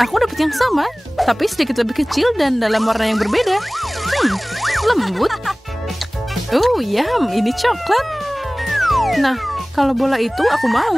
Aku dapat yang sama, tapi sedikit lebih kecil dan dalam warna yang berbeda. Hmm, lembut. Oh, yum, ini coklat. Nah, kalau bola itu aku mau.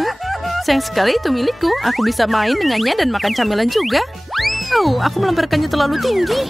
Sayang sekali itu milikku. Aku bisa main dengannya dan makan camilan juga. Oh, aku melemparkannya terlalu tinggi.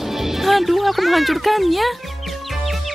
Aduh, aku menghancurkannya.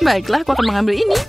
Baiklah, aku akan mengambil ini.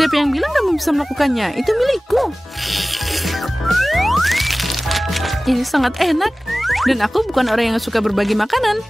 Siapa yang bilang kamu bisa melakukannya? Itu milikku. Ini sangat enak. Dan aku bukan orang yang suka berbagi makanan.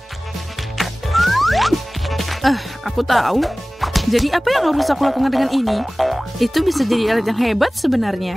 Ah, aku tahu. Jadi apa yang harus aku lakukan dengan ini? Itu bisa jadi alat yang hebat sebenarnya.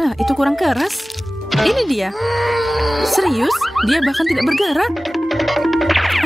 Nah, itu kurang keras. Ini dia. Serius, dia bahkan tidak bergerak.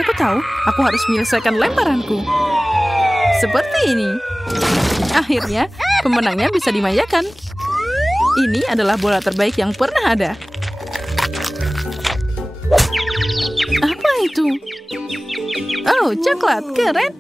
Aku tahu, aku harus menyelesaikan lemparanku. Seperti ini. Akhirnya, pemenangnya bisa dimayakan. Ini adalah bola terbaik yang pernah ada. Apa itu? Oh, coklat. Keren.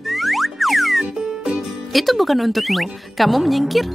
Itu bukan untukmu. Kamu menyingkir.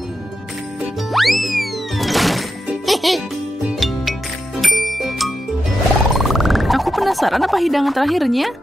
Aku penasaran apa hidangan terakhirnya.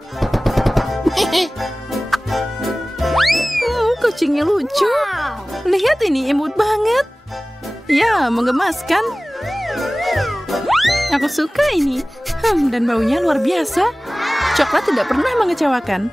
Hmm, kucingnya lucu. Lihat ini imut banget. Ya, menggemaskan. Aku suka ini. Hmm, dan baunya luar biasa. Coklat tidak pernah mengecewakan.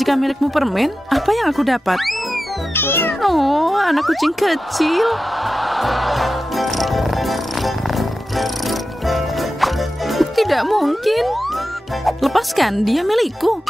Jika milikmu permen, apa yang aku dapat? Oh, anak kucing kecil. Tidak mungkin. Lepaskan, dia milikku.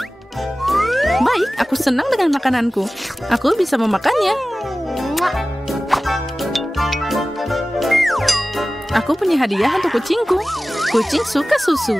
Baik, aku senang dengan makananku. Aku bisa memakannya. Aku punya hadiah untuk kucingku. Kucing suka susu.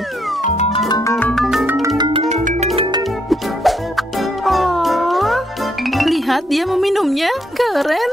Lihat, dia meminumnya. Keren.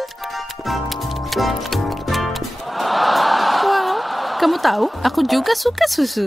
Wow, kamu tahu, aku juga suka susu.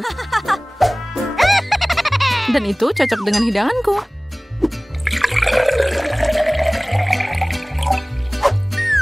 Dan itu cocok dengan hidanganku.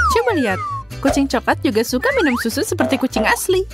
Coba lihat, kucing coklat juga suka minum susu seperti kucing asli.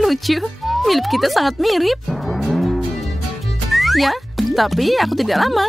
Lucu, milik kita sangat mirip. Ya, tapi aku tidak lama.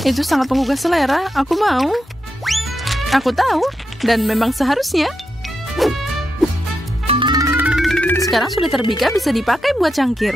Itu sangat menggugah selera, aku mau. Aku tahu, dan memang seharusnya. Sekarang sudah terbika bisa dipakai buat cangkir.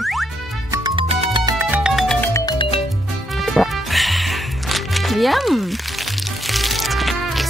Yum.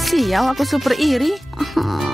Sial, aku super iri.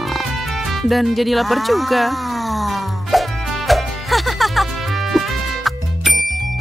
Dan jadi lapar juga.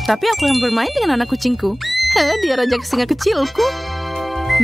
Tapi aku yang bermain dengan anak kucingku. Dia raja singa kecilku.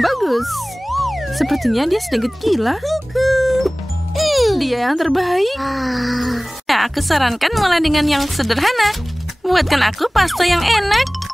Bagus. Sepertinya dia sedikit gila. Dia yang terbaik. Ya, aku sarankan mulai dengan yang sederhana. Buatkan aku pasta yang enak.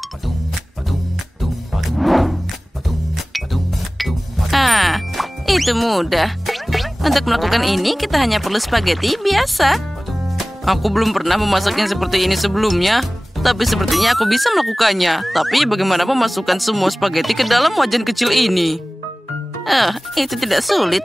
Ah, itu mudah. Untuk melakukan ini, kita hanya perlu spaghetti biasa. Aku belum pernah memasak yang seperti ini sebelumnya. Tapi sepertinya aku bisa melakukannya. Tapi bagaimana memasukkan semua spaghetti ke dalam wajan kecil ini? Oh, itu tidak sulit.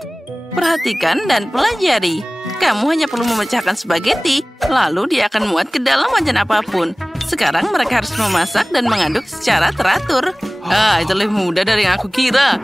Perhatikan dan pelajari. Kamu hanya perlu memecahkan spaghetti, lalu dia akan muat ke dalam wajan apa pun. Sekarang mereka harus memasak dan mengaduk secara teratur. Ah, itu lebih mudah dari yang aku kira.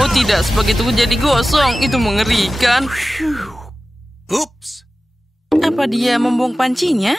Oh tidak, spaghettiku jadi gosong. Itu mengerikan. Oops. Apa dia membuang pancinya?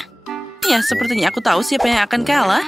Ya, sepertinya aku tahu siapa yang akan kalah.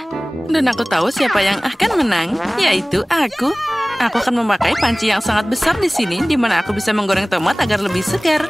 Dan aku tahu siapa yang akan menang, yaitu aku. Aku akan memakai panci yang sangat besar di sini, di mana aku bisa menggoreng tomat agar lebih segar.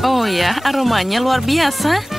Oh ya, aromanya luar biasa.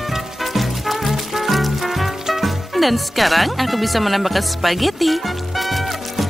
Dan sekarang aku bisa menambahkan spaghetti.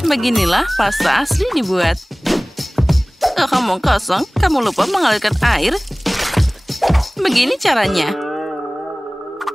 Beginilah pasta asli dibuat. Oh, kamu kosong, kamu lupa mengalirkan air. Begini caranya.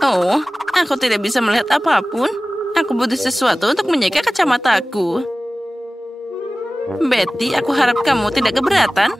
Oh, Aku tidak bisa melihat apa pun. Aku butuh sesuatu untuk menyeka kacamataku. Betty, aku harap kamu tidak keberatan.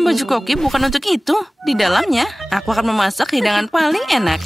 Baju koki bukan untuk itu. Di dalamnya, aku akan memasak hidangan paling enak.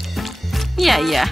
Ya, ya.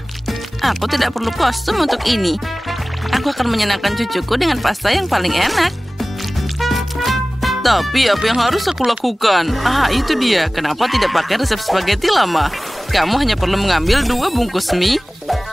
Aku tidak perlu kostum untuk ini. Aku akan menyenangkan cucuku dengan pasta yang paling enak. Tapi apa yang harus aku lakukan? Ah, itu dia. Kenapa tidak pakai resep spaghetti lama? Kamu hanya perlu mengambil dua bungkus mie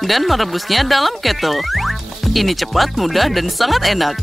dan merebusnya dalam kettle. Ini cepat, mudah, dan sangat enak.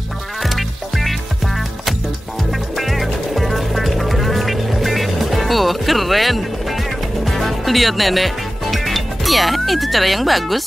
Oh, keren. Lihat nenek. Ya, itu cara yang bagus.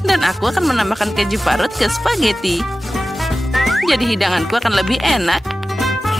Dan aku akan menambahkan keju parut ke spaghetti. Jadi hidanganku akan lebih enak.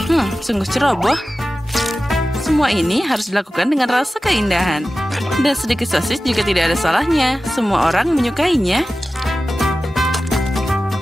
Hmm, sungguh ceroboh. Semua ini harus dilakukan dengan rasa keindahan. Dan sedikit sosis juga tidak ada salahnya. Semua orang menyukainya.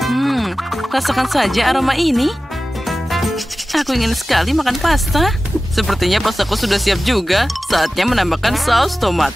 Hmm, rasakan saja aroma ini. Aku ingin sekali makan pasta. Sepertinya pastaku sudah siap juga. Saatnya menambahkan saus tomat.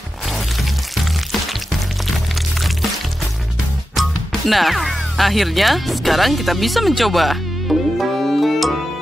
Nah, akhirnya sekarang kita bisa mencoba.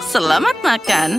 Selamat makan.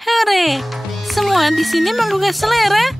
Hore, semua di sini menggugah selera.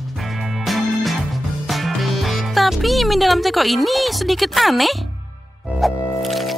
Tapi mie dalam teko ini sedikit aneh.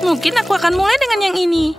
Mungkin aku akan mulai dengan yang ini.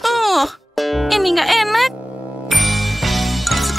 Oh, ini nggak enak.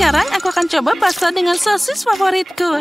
Sekarang aku akan coba pasta dengan sosis favoritku.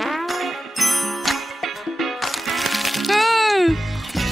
Hmm,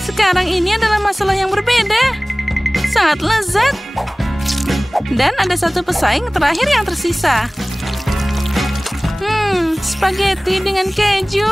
sekarang ini adalah masalah yang berbeda. Sangat lezat. Dan ada satu pesaing terakhir yang tersisa. Hmm, spaghetti dengan keju.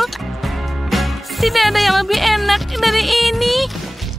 Tidak ada yang lebih enak dari ini.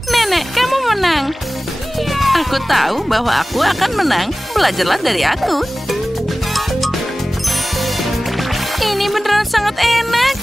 Nenek, kamu menang. Aku tahu bahwa aku akan menang. Belajarlah dari aku. Ini beneran sangat enak.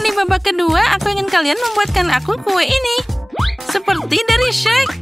Di babak kedua, aku ingin kalian membuatkan aku kue ini. Seperti dari Shake.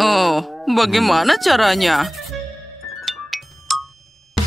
Oh, bagaimana caranya?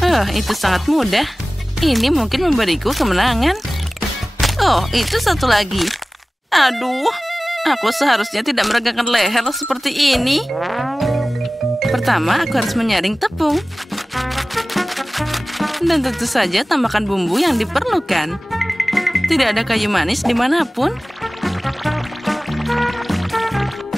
Oh, itu sangat mudah. Ini mungkin memberiku kemenangan. Oh, itu satu lagi. Aduh, aku seharusnya tidak meregangkan leher seperti ini. Pertama, aku harus menyaring tepung. Dan tentu saja tambahkan bumbu yang diperlukan. Tidak ada kayu manis di mana pun.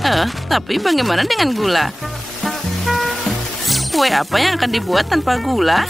Eh, tapi bagaimana dengan gula? Kue apa yang akan dibuat tanpa gula?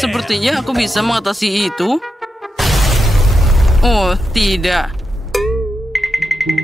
Sepertinya aku bisa mengatasi itu. Oh, tidak.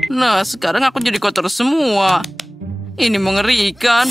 Nah, sekarang aku jadi kotor semua. Ini mengerikan.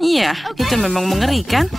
Iya, itu memang mengerikan.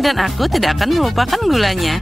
Dan aku tidak akan melupakan gulanya.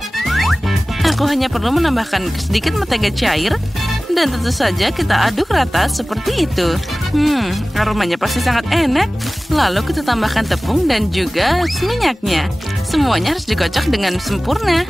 Aku hanya perlu menambahkan sedikit mentega cair dan tentu saja kita aduk rata seperti itu. Hmm, aromanya pasti sangat enak. Lalu kita tambahkan tepung dan juga minyaknya. Semuanya harus dikocok dengan sempurna.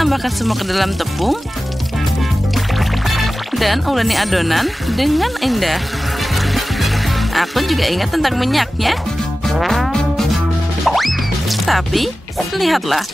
Tambahkan semua ke dalam tepung. Dan uleni adonan dengan indah. Aku juga ingat tentang minyaknya. Tapi, lihatlah.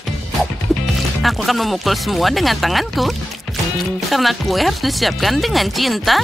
Aku akan memukul semua dengan tanganku. Karena kue harus disiapkan dengan cinta.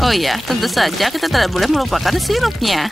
Oh ya, tentu saja kita tidak boleh melupakan sirupnya.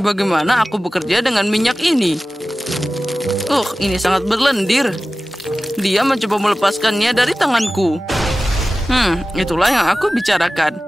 Bagaimana aku bekerja dengan minyak ini? Uh, ini sangat berlendir. Dia mencoba melepaskannya dari tanganku. Hmm, itulah yang aku bicarakan.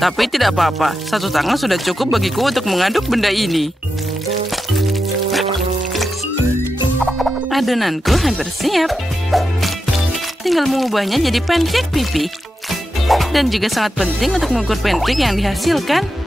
Tapi tidak apa-apa, satu tangan sudah cukup bagiku untuk mengaduk benda ini. Adonanku hampir siap. Tinggal mengubahnya jadi pancake pipi. Dan juga sangat penting untuk mengukur pancake yang dihasilkan.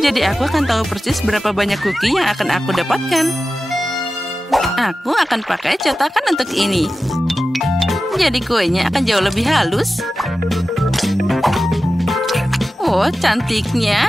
Jadi aku akan tahu persis berapa banyak cookie yang akan aku dapatkan. Aku akan pakai cetakan untuk ini. Jadi kuenya akan jauh lebih halus. Oh, cantiknya.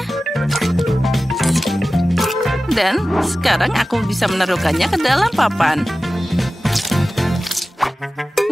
Dan sekarang aku bisa menaruhkannya ke dalam papan.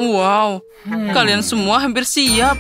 Wow, kalian semua hampir siap.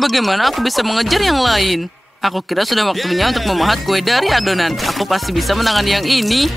Bagaimana aku bisa mengejar yang lain? Aku kira sudah waktunya untuk memahat kue dari adonan. Aku pasti bisa menangani yang ini.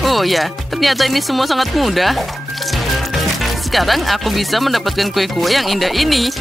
Oh ya, ternyata ini semua sangat mudah. Sekarang aku bisa mendapatkan kue-kue yang indah ini.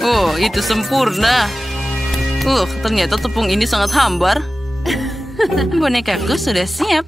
Oh, itu sempurna. Uh, ternyata tepung ini sangat hambar. Bonekaku sudah siap.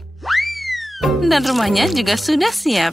Dan rumahnya juga sudah siap.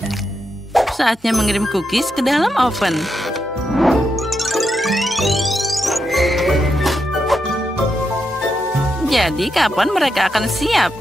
Saatnya mengirim cookies ke dalam oven. Jadi kapan mereka akan siap?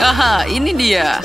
Aha, ini dia.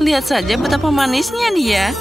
Lihat saja betapa manisnya dia.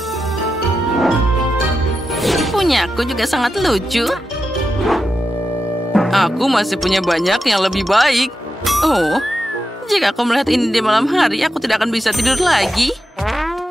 Punyaku juga sangat lucu. Aku masih punya banyak yang lebih baik. Oh, jika aku melihat ini di malam hari, aku tidak akan bisa tidur lagi.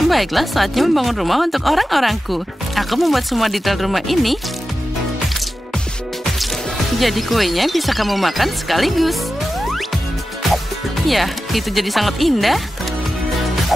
Baiklah, saatnya membangun rumah untuk orang-orangku. Aku membuat semua detail rumah ini. Jadi kuenya bisa kamu makan sekaligus. Ya, itu jadi sangat indah.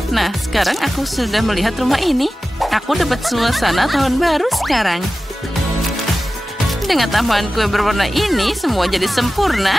Nah, sekarang aku sudah melihat rumah ini. Aku dapat suasana tahun baru sekarang. Dengan tambahan kue berwarna ini, semua jadi sempurna.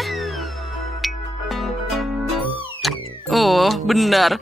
Oh, benar.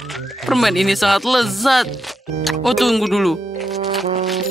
Permen ini sangat lezat. Oh, tunggu dulu.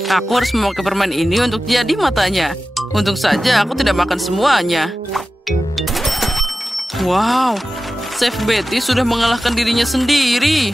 Aku harus memakai permen ini untuk jadi matanya. Untung saja aku tidak makan semuanya. Wow, Chef Betty sudah mengalahkan dirinya sendiri.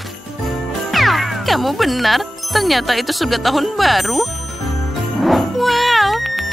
Kamu benar, ternyata itu sudah tahun baru. Wow,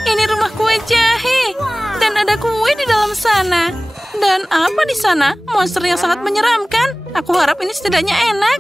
ini rumah kue jahe. Dan ada kue di dalam sana. Dan apa di sana? Monster yang sangat menyeramkan. Aku harap ini setidaknya enak.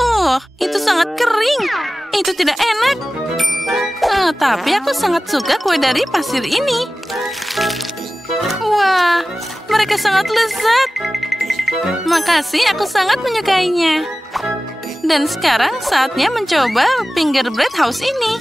Oh, itu sangat kering. Itu tidak enak. Ah, tapi aku sangat suka kue dari pasir ini. Wah, mereka sangat lezat. Makasih, aku sangat menyukainya. Dan sekarang saatnya mencoba fingerbread house ini.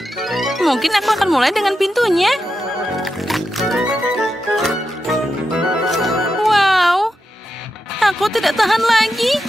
Mungkin aku akan mulai dengan pintunya. Wow, aku tidak tahan lagi.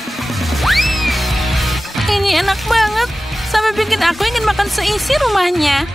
Ini enak banget, sampai bikin aku ingin makan seisi rumahnya.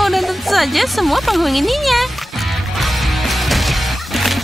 Oh, dan tentu saja semua penghuninya.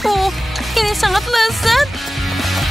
Oh, ini sangat lezat.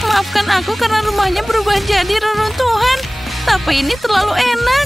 Maafkan aku karena rumahnya berubah jadi reruntuhan. Tapi ini terlalu enak.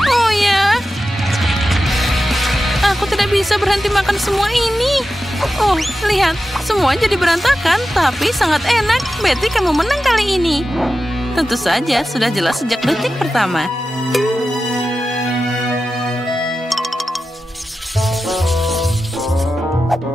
Oh ya. Aku tidak bisa berhenti makan semua ini. Oh, lihat. Semua jadi berantakan, tapi sangat enak. Betty, kamu menang kali ini. Tentu saja, sudah jelas sejak detik pertama.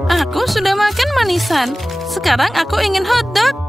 Aku sudah makan manisan. Sekarang aku ingin hotdog.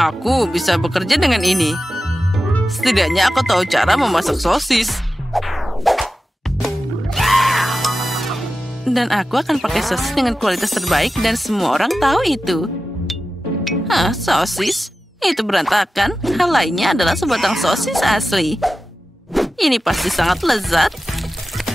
Aku bisa bekerja dengan ini. Setidaknya aku tahu cara memasak sosis. Dan aku akan pakai sosis dengan kualitas terbaik dan semua orang tahu itu. Hah, sosis? Itu berantakan. Hal lainnya adalah sebatang sosis asli. Ini pasti sangat lezat.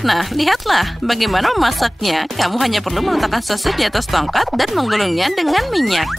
Nah, lihatlah bagaimana memasaknya. Kamu hanya perlu meletakkan sosis di atas tongkat dan menggulungnya dengan minyak.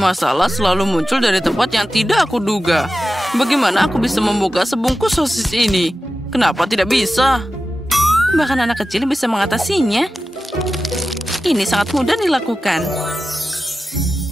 Masalah selalu muncul dari tempat yang tidak aku duga. Bagaimana aku bisa membuka sebungkus sosis ini? Kenapa tidak bisa? Bahkan anak kecil bisa mengatasinya. Ini sangat mudah dilakukan.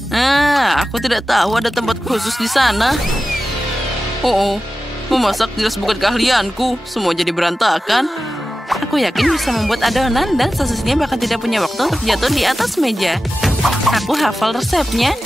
Ah, aku tidak tahu ada tempat khusus di sana. Oh, oh, memasak jelas bukan keahlianku. Semua jadi berantakan. Aku yakin bisa membuat adonan dan sosisnya bahkan tidak punya waktu untuk jatuh di atas meja. Aku hafal resepnya.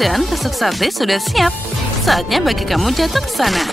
Dan tusuk sate sudah siap. Saatnya bagi kamu jatuh ke sana.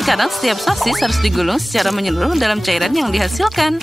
Sekarang setiap sosis harus digulung secara menyeluruh dalam cairan yang dihasilkan.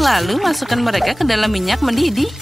Lalu masukkan mereka ke dalam minyak mendidih.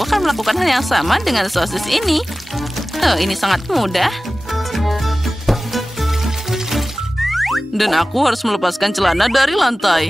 Aku akan melakukan hal yang sama dengan sosis ini. Oh, ini sangat mudah. Dan aku harus melepaskan celana dari lantai.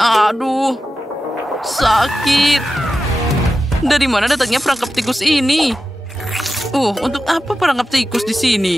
Aduh, sakit. Dari mana datangnya perangkap tikus ini? Uh, untuk apa perangkap tikus di sini?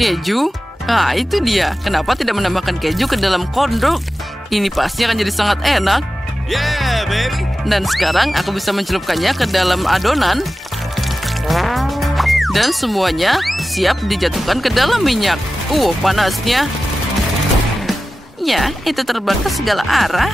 Keju? Ah, itu dia. Kenapa tidak menambahkan keju ke dalam kondok? Ini pasti akan jadi sangat enak. Yeah. Dan sekarang aku bisa mencelupkannya ke dalam adonan. Dan semuanya siap dijatuhkan ke dalam minyak. Uh, panasnya. Ya, itu terbang ke segala arah.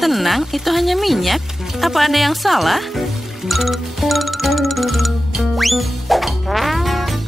Tenang, itu hanya minyak. Apa ada yang salah?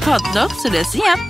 Hotdog sudah siap.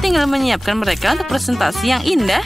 Tinggal menyiapkan mereka untuk presentasi yang indah.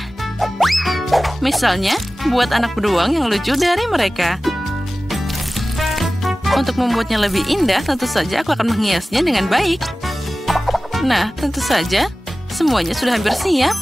Misalnya, buat anak beruang yang lucu dari mereka. Untuk membuatnya lebih indah, tentu saja aku akan menghiasnya dengan baik. Nah, tentu saja, semuanya sudah hampir siap.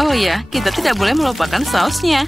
Oh ya, kita tidak boleh melupakan sausnya.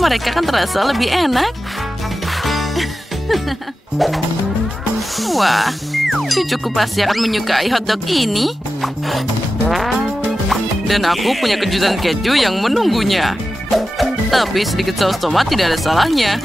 Mereka kan terasa lebih enak. Wah, cucuku pasti akan menyukai hotdog ini. Dan aku punya kejutan keju yang menunggunya. Tapi sedikit saus tomat tidak ada salahnya.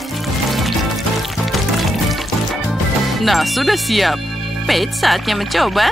Nah, sudah siap. Paige, saatnya mencoba.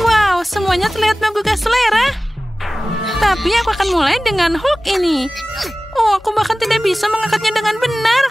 Wow, semuanya terlihat menggugah selera. Tapi aku akan mulai dengan hook ini. Oh, aku bahkan tidak bisa mengangkatnya dengan benar.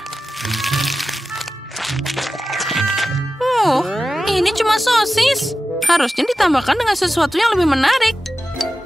Oh, ini cuma sosis. Harusnya ditambahkan dengan sesuatu yang lebih menarik.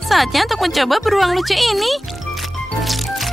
Saatnya untuk mencoba beruang lucu ini.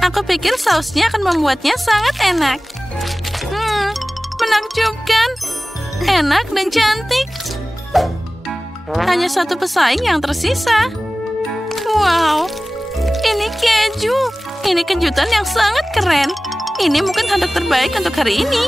Aku pikir sausnya akan membuatnya sangat enak. Hmm, menakjubkan. Enak dan cantik. Hanya satu pesaing yang tersisa. Wow, ini keju. Ini kejutan yang sangat keren. Ini mungkin hotdog terbaik untuk hari ini.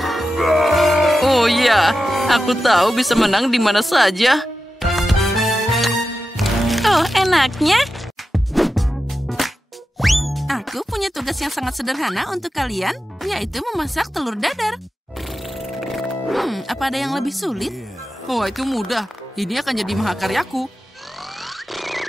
Oh iya, aku tahu bisa menang di mana saja. Enaknya. Aku punya tugas yang sangat sederhana untuk kalian, yaitu memasak telur dadar. Hmm, apa ada yang lebih sulit? Oh, itu mudah. Ini akan jadi mahakaryaku.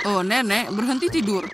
Oh, nenek, berhenti tidur.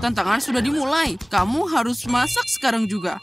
Tantangan sudah dimulai. Kamu harus masak sekarang juga.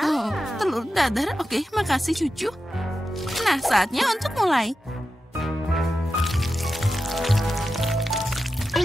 Oh, telur dadar. Oke, makasih cucu. Nah, saatnya untuk mulai.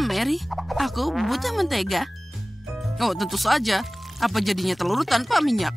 Mary, aku butuh mentega. Oh, tentu saja. Apa jadinya telur tanpa minyak?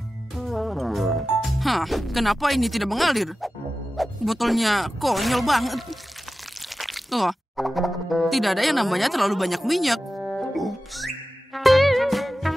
Hah, kenapa ini tidak mengalir? Botolnya konyol banget. Oh, tidak ada yang namanya terlalu banyak minyak.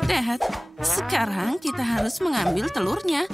Dad, sekarang kita harus mengambil telurnya.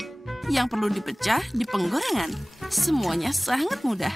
Yang perlu dipecah di penggorengan. Semuanya sangat mudah.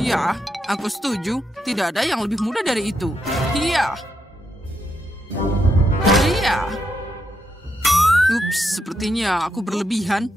Ya, aku setuju. Tidak ada yang lebih mudah dari itu. Iya. Iya. Ups, sepertinya aku berlebihan.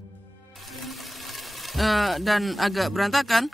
Eh, dan agak berantakan.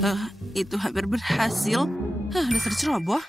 Eh, itu hampir berhasil. Hah, dasar ceroboh.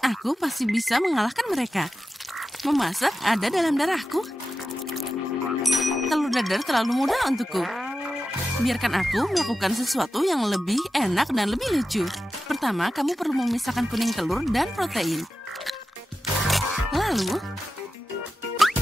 Aku pasti bisa mengalahkan mereka. Memasak ada dalam darahku. Telur dadar terlalu mudah untukku. Biarkan aku melakukan sesuatu yang lebih enak dan lebih lucu. Pertama, kamu perlu memisahkan kuning telur dan protein. Lalu,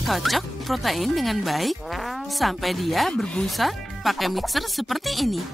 kocok protein dengan baik sampai dia berbusa pakai mixer seperti ini.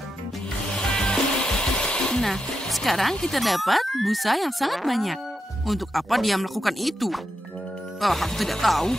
Nah, sekarang kita dapat busa yang sangat banyak. Untuk apa dia melakukan itu? Oh, aku tidak tahu.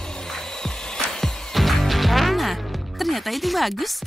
Nah, ternyata itu bagus.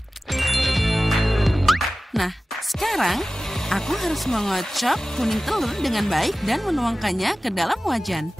Nah, sekarang aku harus mengocok kuning telur dengan baik dan menuangkannya ke dalam wajan.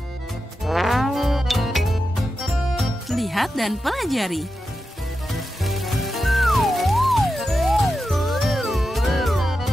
Lihat dan pelajari.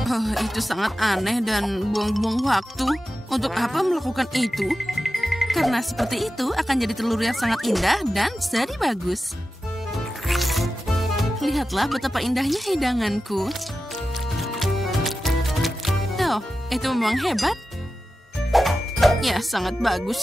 Oh, itu sangat aneh dan buang-buang waktu. Untuk apa melakukan itu? Karena seperti itu akan jadi telur yang sangat indah dan jadi bagus. Lihatlah betapa indahnya hidanganku. Oh, itu memang hebat. Ya, sangat bagus.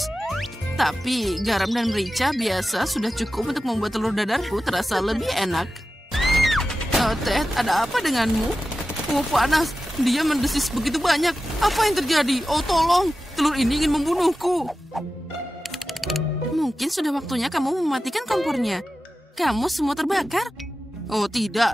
Tapi garam dan merica biasa sudah cukup untuk membuat telur dadarku terasa lebih enak. Oh, Ted, ada apa denganmu? Oh, panas. Dia mendesis begitu banyak. Apa yang terjadi? Oh, tolong. Telur ini ingin membunuhku. Mungkin sudah waktunya kamu mematikan kompornya. Kamu semua terbakar. Oh, tidak.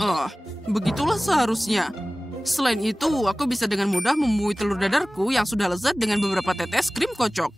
Oh, begitulah seharusnya. Selain itu, aku bisa dengan mudah membuih telur dadarku yang sudah lezat dengan beberapa tetes krim kocok.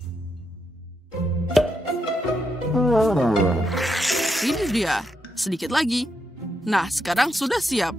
Ini dia. Sedikit lagi. Nah, sekarang sudah siap.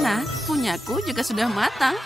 Nah, punyaku juga sudah matang.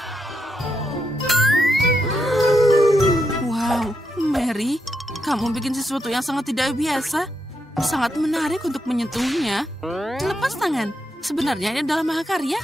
Wow, Mary, kamu bikin sesuatu yang sangat tidak biasa. Sangat menarik untuk menyentuhnya. Lepas tangan. Sebenarnya ini adalah mahakarya.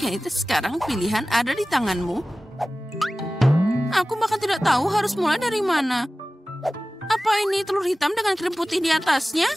Kate, sekarang pilihan ada di tanganmu. Aku bahkan tidak tahu harus mulai dari mana. Apa ini telur hitam dengan krim putih di atasnya?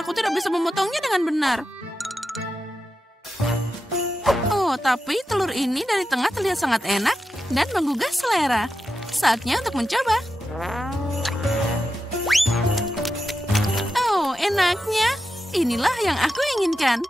Aku tidak bisa memotongnya dengan benar. Oh, tapi telur ini dari tengah terlihat sangat enak dan menggugah selera. Saatnya untuk mencoba. Enaknya. Inilah yang aku inginkan.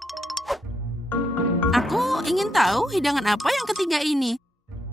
Aku ingin tahu hidangan apa yang ketiga ini.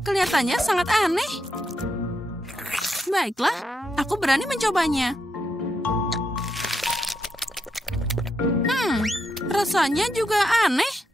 Kelihatannya sangat aneh. Baiklah, aku berani mencobanya. Hmm, rasanya juga aneh.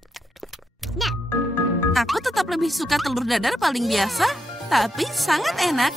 Aku tetap lebih suka telur dadar paling biasa, tapi sangat enak.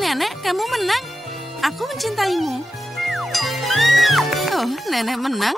Nenek, kamu menang. Aku mencintaimu. Oh, nenek menang.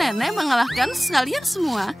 nenek mengalahkan sekalian semua.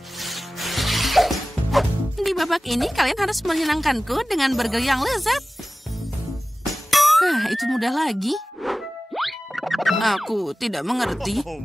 Di babak ini kalian harus menyenangkanku dengan burger yang lezat. Hah, itu mudah lagi. Aku tidak mengerti. Oh.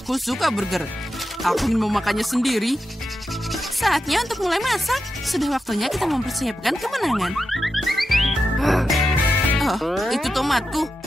Aku suka burger. Aku ingin memakannya sendiri. Saatnya untuk mulai masak. Sudah waktunya kita mempersiapkan kemenangan. Oh, itu tomatku.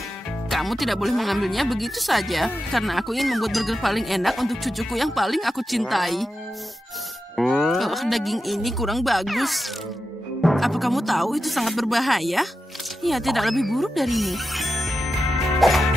Kamu tidak boleh mengambilnya begitu saja, karena aku ingin membuat burger paling enak untuk cucuku yang paling aku cintai. Oh, daging ini kurang bagus. Apa kamu tahu itu sangat berbahaya? Ya, tidak lebih buruk darimu.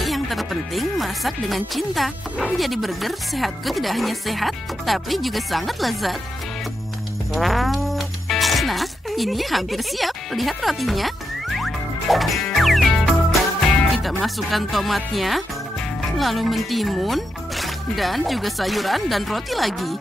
Yang terpenting, masak dengan cinta. Menjadi burger, sehatku tidak hanya sehat, tapi juga sangat lezat. Nah, ini hampir siap. Lihat rotinya. Masukkan tomatnya, lalu mentimun, dan juga sayuran dan roti lagi.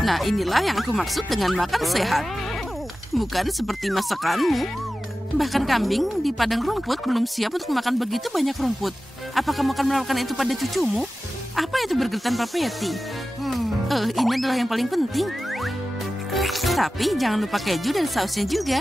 Nah, inilah yang aku maksud dengan makan sehat. Bukan seperti masakanmu. Bahkan kambing di padang rumput belum siap untuk makan begitu banyak rumput. Apa kamu akan melakukan itu pada cucumu? Apa itu burger tanpa patty? Eh, ini adalah yang paling penting. Tapi jangan lupa keju dan sausnya juga.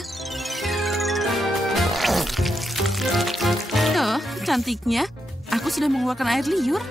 Oh, cantiknya. Aku sudah mengeluarkan air liur.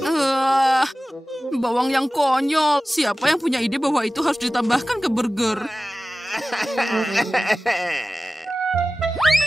Eh, bawang yang konyol. Siapa yang punya ide bahwa itu harus ditambahkan ke burger?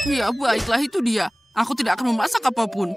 Ya, baiklah itu dia. Aku tidak akan memasak apa pun.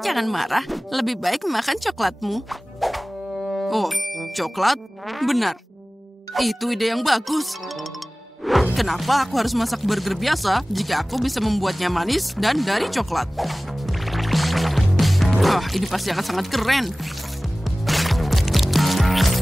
Jangan marah. Lebih baik makan coklatmu. Oh, coklat? Benar. Itu ide yang bagus. Kenapa aku harus masak burger biasa jika aku bisa membuatnya manis dan dari coklat? Wah, ini pasti akan sangat keren.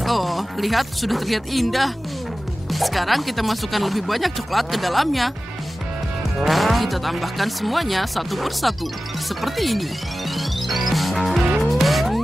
Oh, lihat sudah terlihat indah. Sekarang kita masukkan lebih banyak coklat ke dalamnya. Kita tambahkan semuanya satu persatu, seperti ini.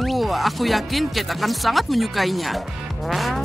Wah, aku yakin Kate akan sangat menyukainya.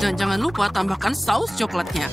Dan jangan lupa tambahkan saus coklatnya.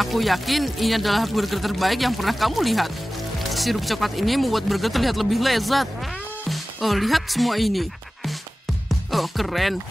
Aku yakin ini adalah burger terbaik yang pernah kamu lihat. Sirup coklat ini membuat burger terlihat lebih lezat. Oh, lihat semua ini. Oh, keren.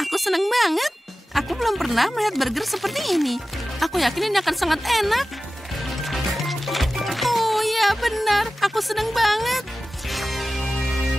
Aku senang banget. Aku belum pernah melihat burger seperti ini. Aku yakin ini akan sangat enak. Oh ya benar, aku senang banget.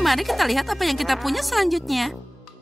Mari kita lihat apa yang kita punya selanjutnya.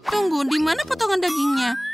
Tunggu, di mana potongan dagingnya?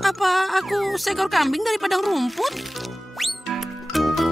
Apa aku seekor kambing dari padang rumput?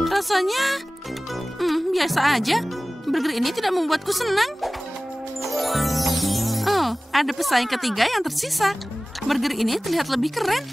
Rasanya, hmm, biasa aja. Burger ini tidak membuatku senang. Oh, ada pesaing ketiga yang tersisa. Burger ini terlihat lebih keren.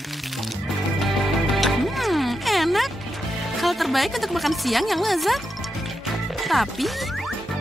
terbaik untuk makan siang yang lezat. Tapi,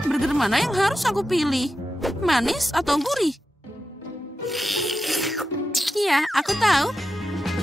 burger mana yang harus aku pilih? Manis atau gurih? Iya, aku tahu.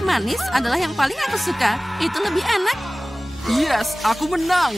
Manis adalah yang paling aku suka. Itu lebih enak. Yes, aku menang.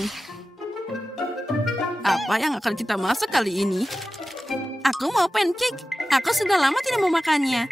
Apa yang akan kita masak kali ini? Aku mau pancake. Aku sudah lama tidak mau makannya.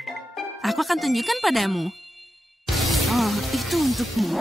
Aku akan tunjukkan padamu. Oh, itu untukmu.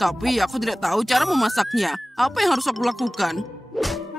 Tapi aku tidak tahu cara memasaknya. Apa yang harus aku lakukan?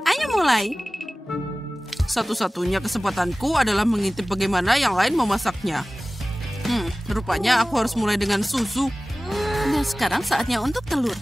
Ayo mulai. Satu-satunya kesempatanku adalah mengintip bagaimana yang lain memasaknya. Hmm, rupanya aku harus mulai dengan susu. Dan sekarang saatnya untuk telur.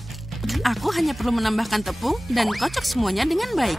Aku hanya perlu menambahkan tepung dan kocok semuanya dengan baik.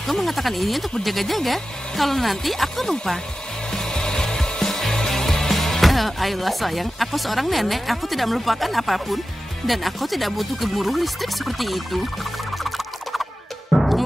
Aku mengatakan ini untuk berjaga-jaga. Kalau nanti aku lupa. Eh, ayolah sayang, aku seorang nenek, aku tidak melupakan apa pun. Dan aku tidak butuh gemuruh listrik seperti itu.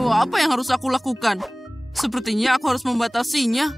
Oh, apa yang harus aku lakukan? Sepertinya aku harus membatasinya.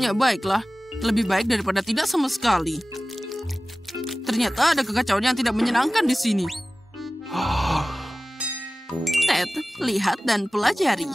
Ya baiklah, lebih baik daripada tidak sama sekali. Ternyata ada kekacauan yang tidak menyenangkan di sini. Ted, lihat dan pelajari.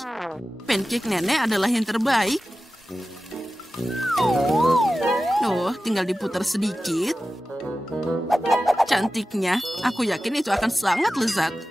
Pancake nenek adalah yang terbaik. Oh, tinggal diputar sedikit. Cantiknya, aku yakin itu akan sangat lezat.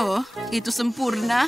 Oh, itu sempurna.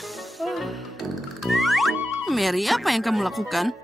Mary, apa yang kamu lakukan?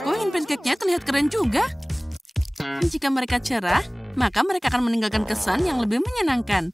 Aku ingin pancake-nya terlihat keren juga. Jika mereka cerah, maka mereka akan meninggalkan kesan yang lebih menyenangkan.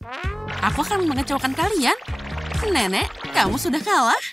Aku akan mengecewakan kalian. Nenek, kamu sudah kalah.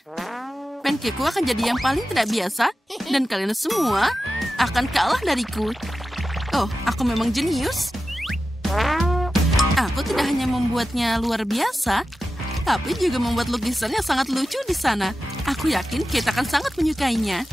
Pancakeku akan jadi yang paling tidak biasa, dan kalian semua akan kalah dariku. Oh, aku memang jenius. Aku tidak hanya membuatnya luar biasa, tapi juga membuat lukisan yang sangat lucu di sana. Aku yakin kita akan sangat menyukainya.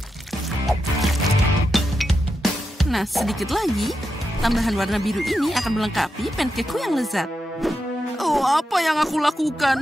Nah, sedikit lagi, tambahan warna biru ini akan melengkapi pancakeku yang lezat. Oh, apa yang aku lakukan?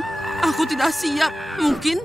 Aku tidak siap. Mungkin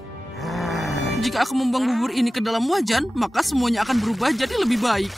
jika aku membuang bubur ini ke dalam wajan, maka semuanya akan berubah jadi lebih baik.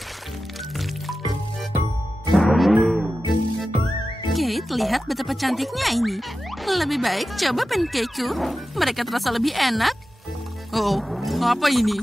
Lihat betapa cantiknya ini. Lebih baik coba pancakeku. Mereka terasa lebih enak. Oh, apa ini?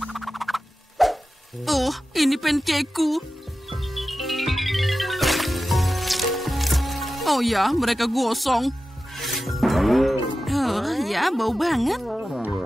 Oh, ini pancakeku. Oh ya, mereka gosong. Oh, ya, bau banget.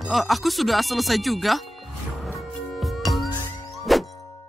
Eh, aku sudah selesai juga.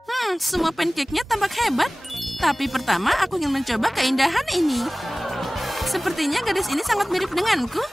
Hmm, semua pancake-nya tampak hebat. Tapi pertama aku ingin mencoba keindahan ini. Sepertinya gadis ini sangat mirip denganku.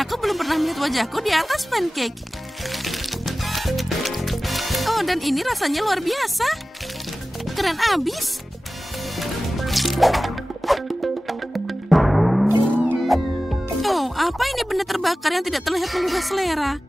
Aku belum pernah melihat wajahku di atas pancake. Oh, dan ini rasanya luar biasa. Keren abis. Oh, apa ini benda terbakar yang tidak terlihat menggugah selera?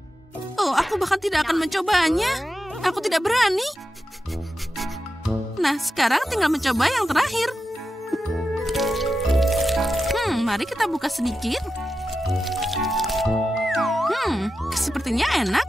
Oh, aku bahkan tidak akan mencobanya. Aku tidak berani. Nah, sekarang tinggal mencoba yang terakhir. Mari kita buka sedikit. Hmm, sepertinya enak.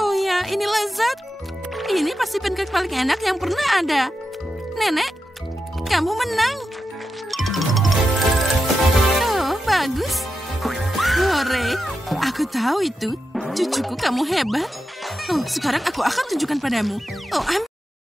Oh ya, ini lezat. Ini pasti pancake paling enak yang pernah ada. Nenek, kamu menang. Oh, bagus. Hore, aku tahu itu. Cucuku, kamu hebat. Oh, sekarang aku akan tunjukkan padamu. Oh, ambil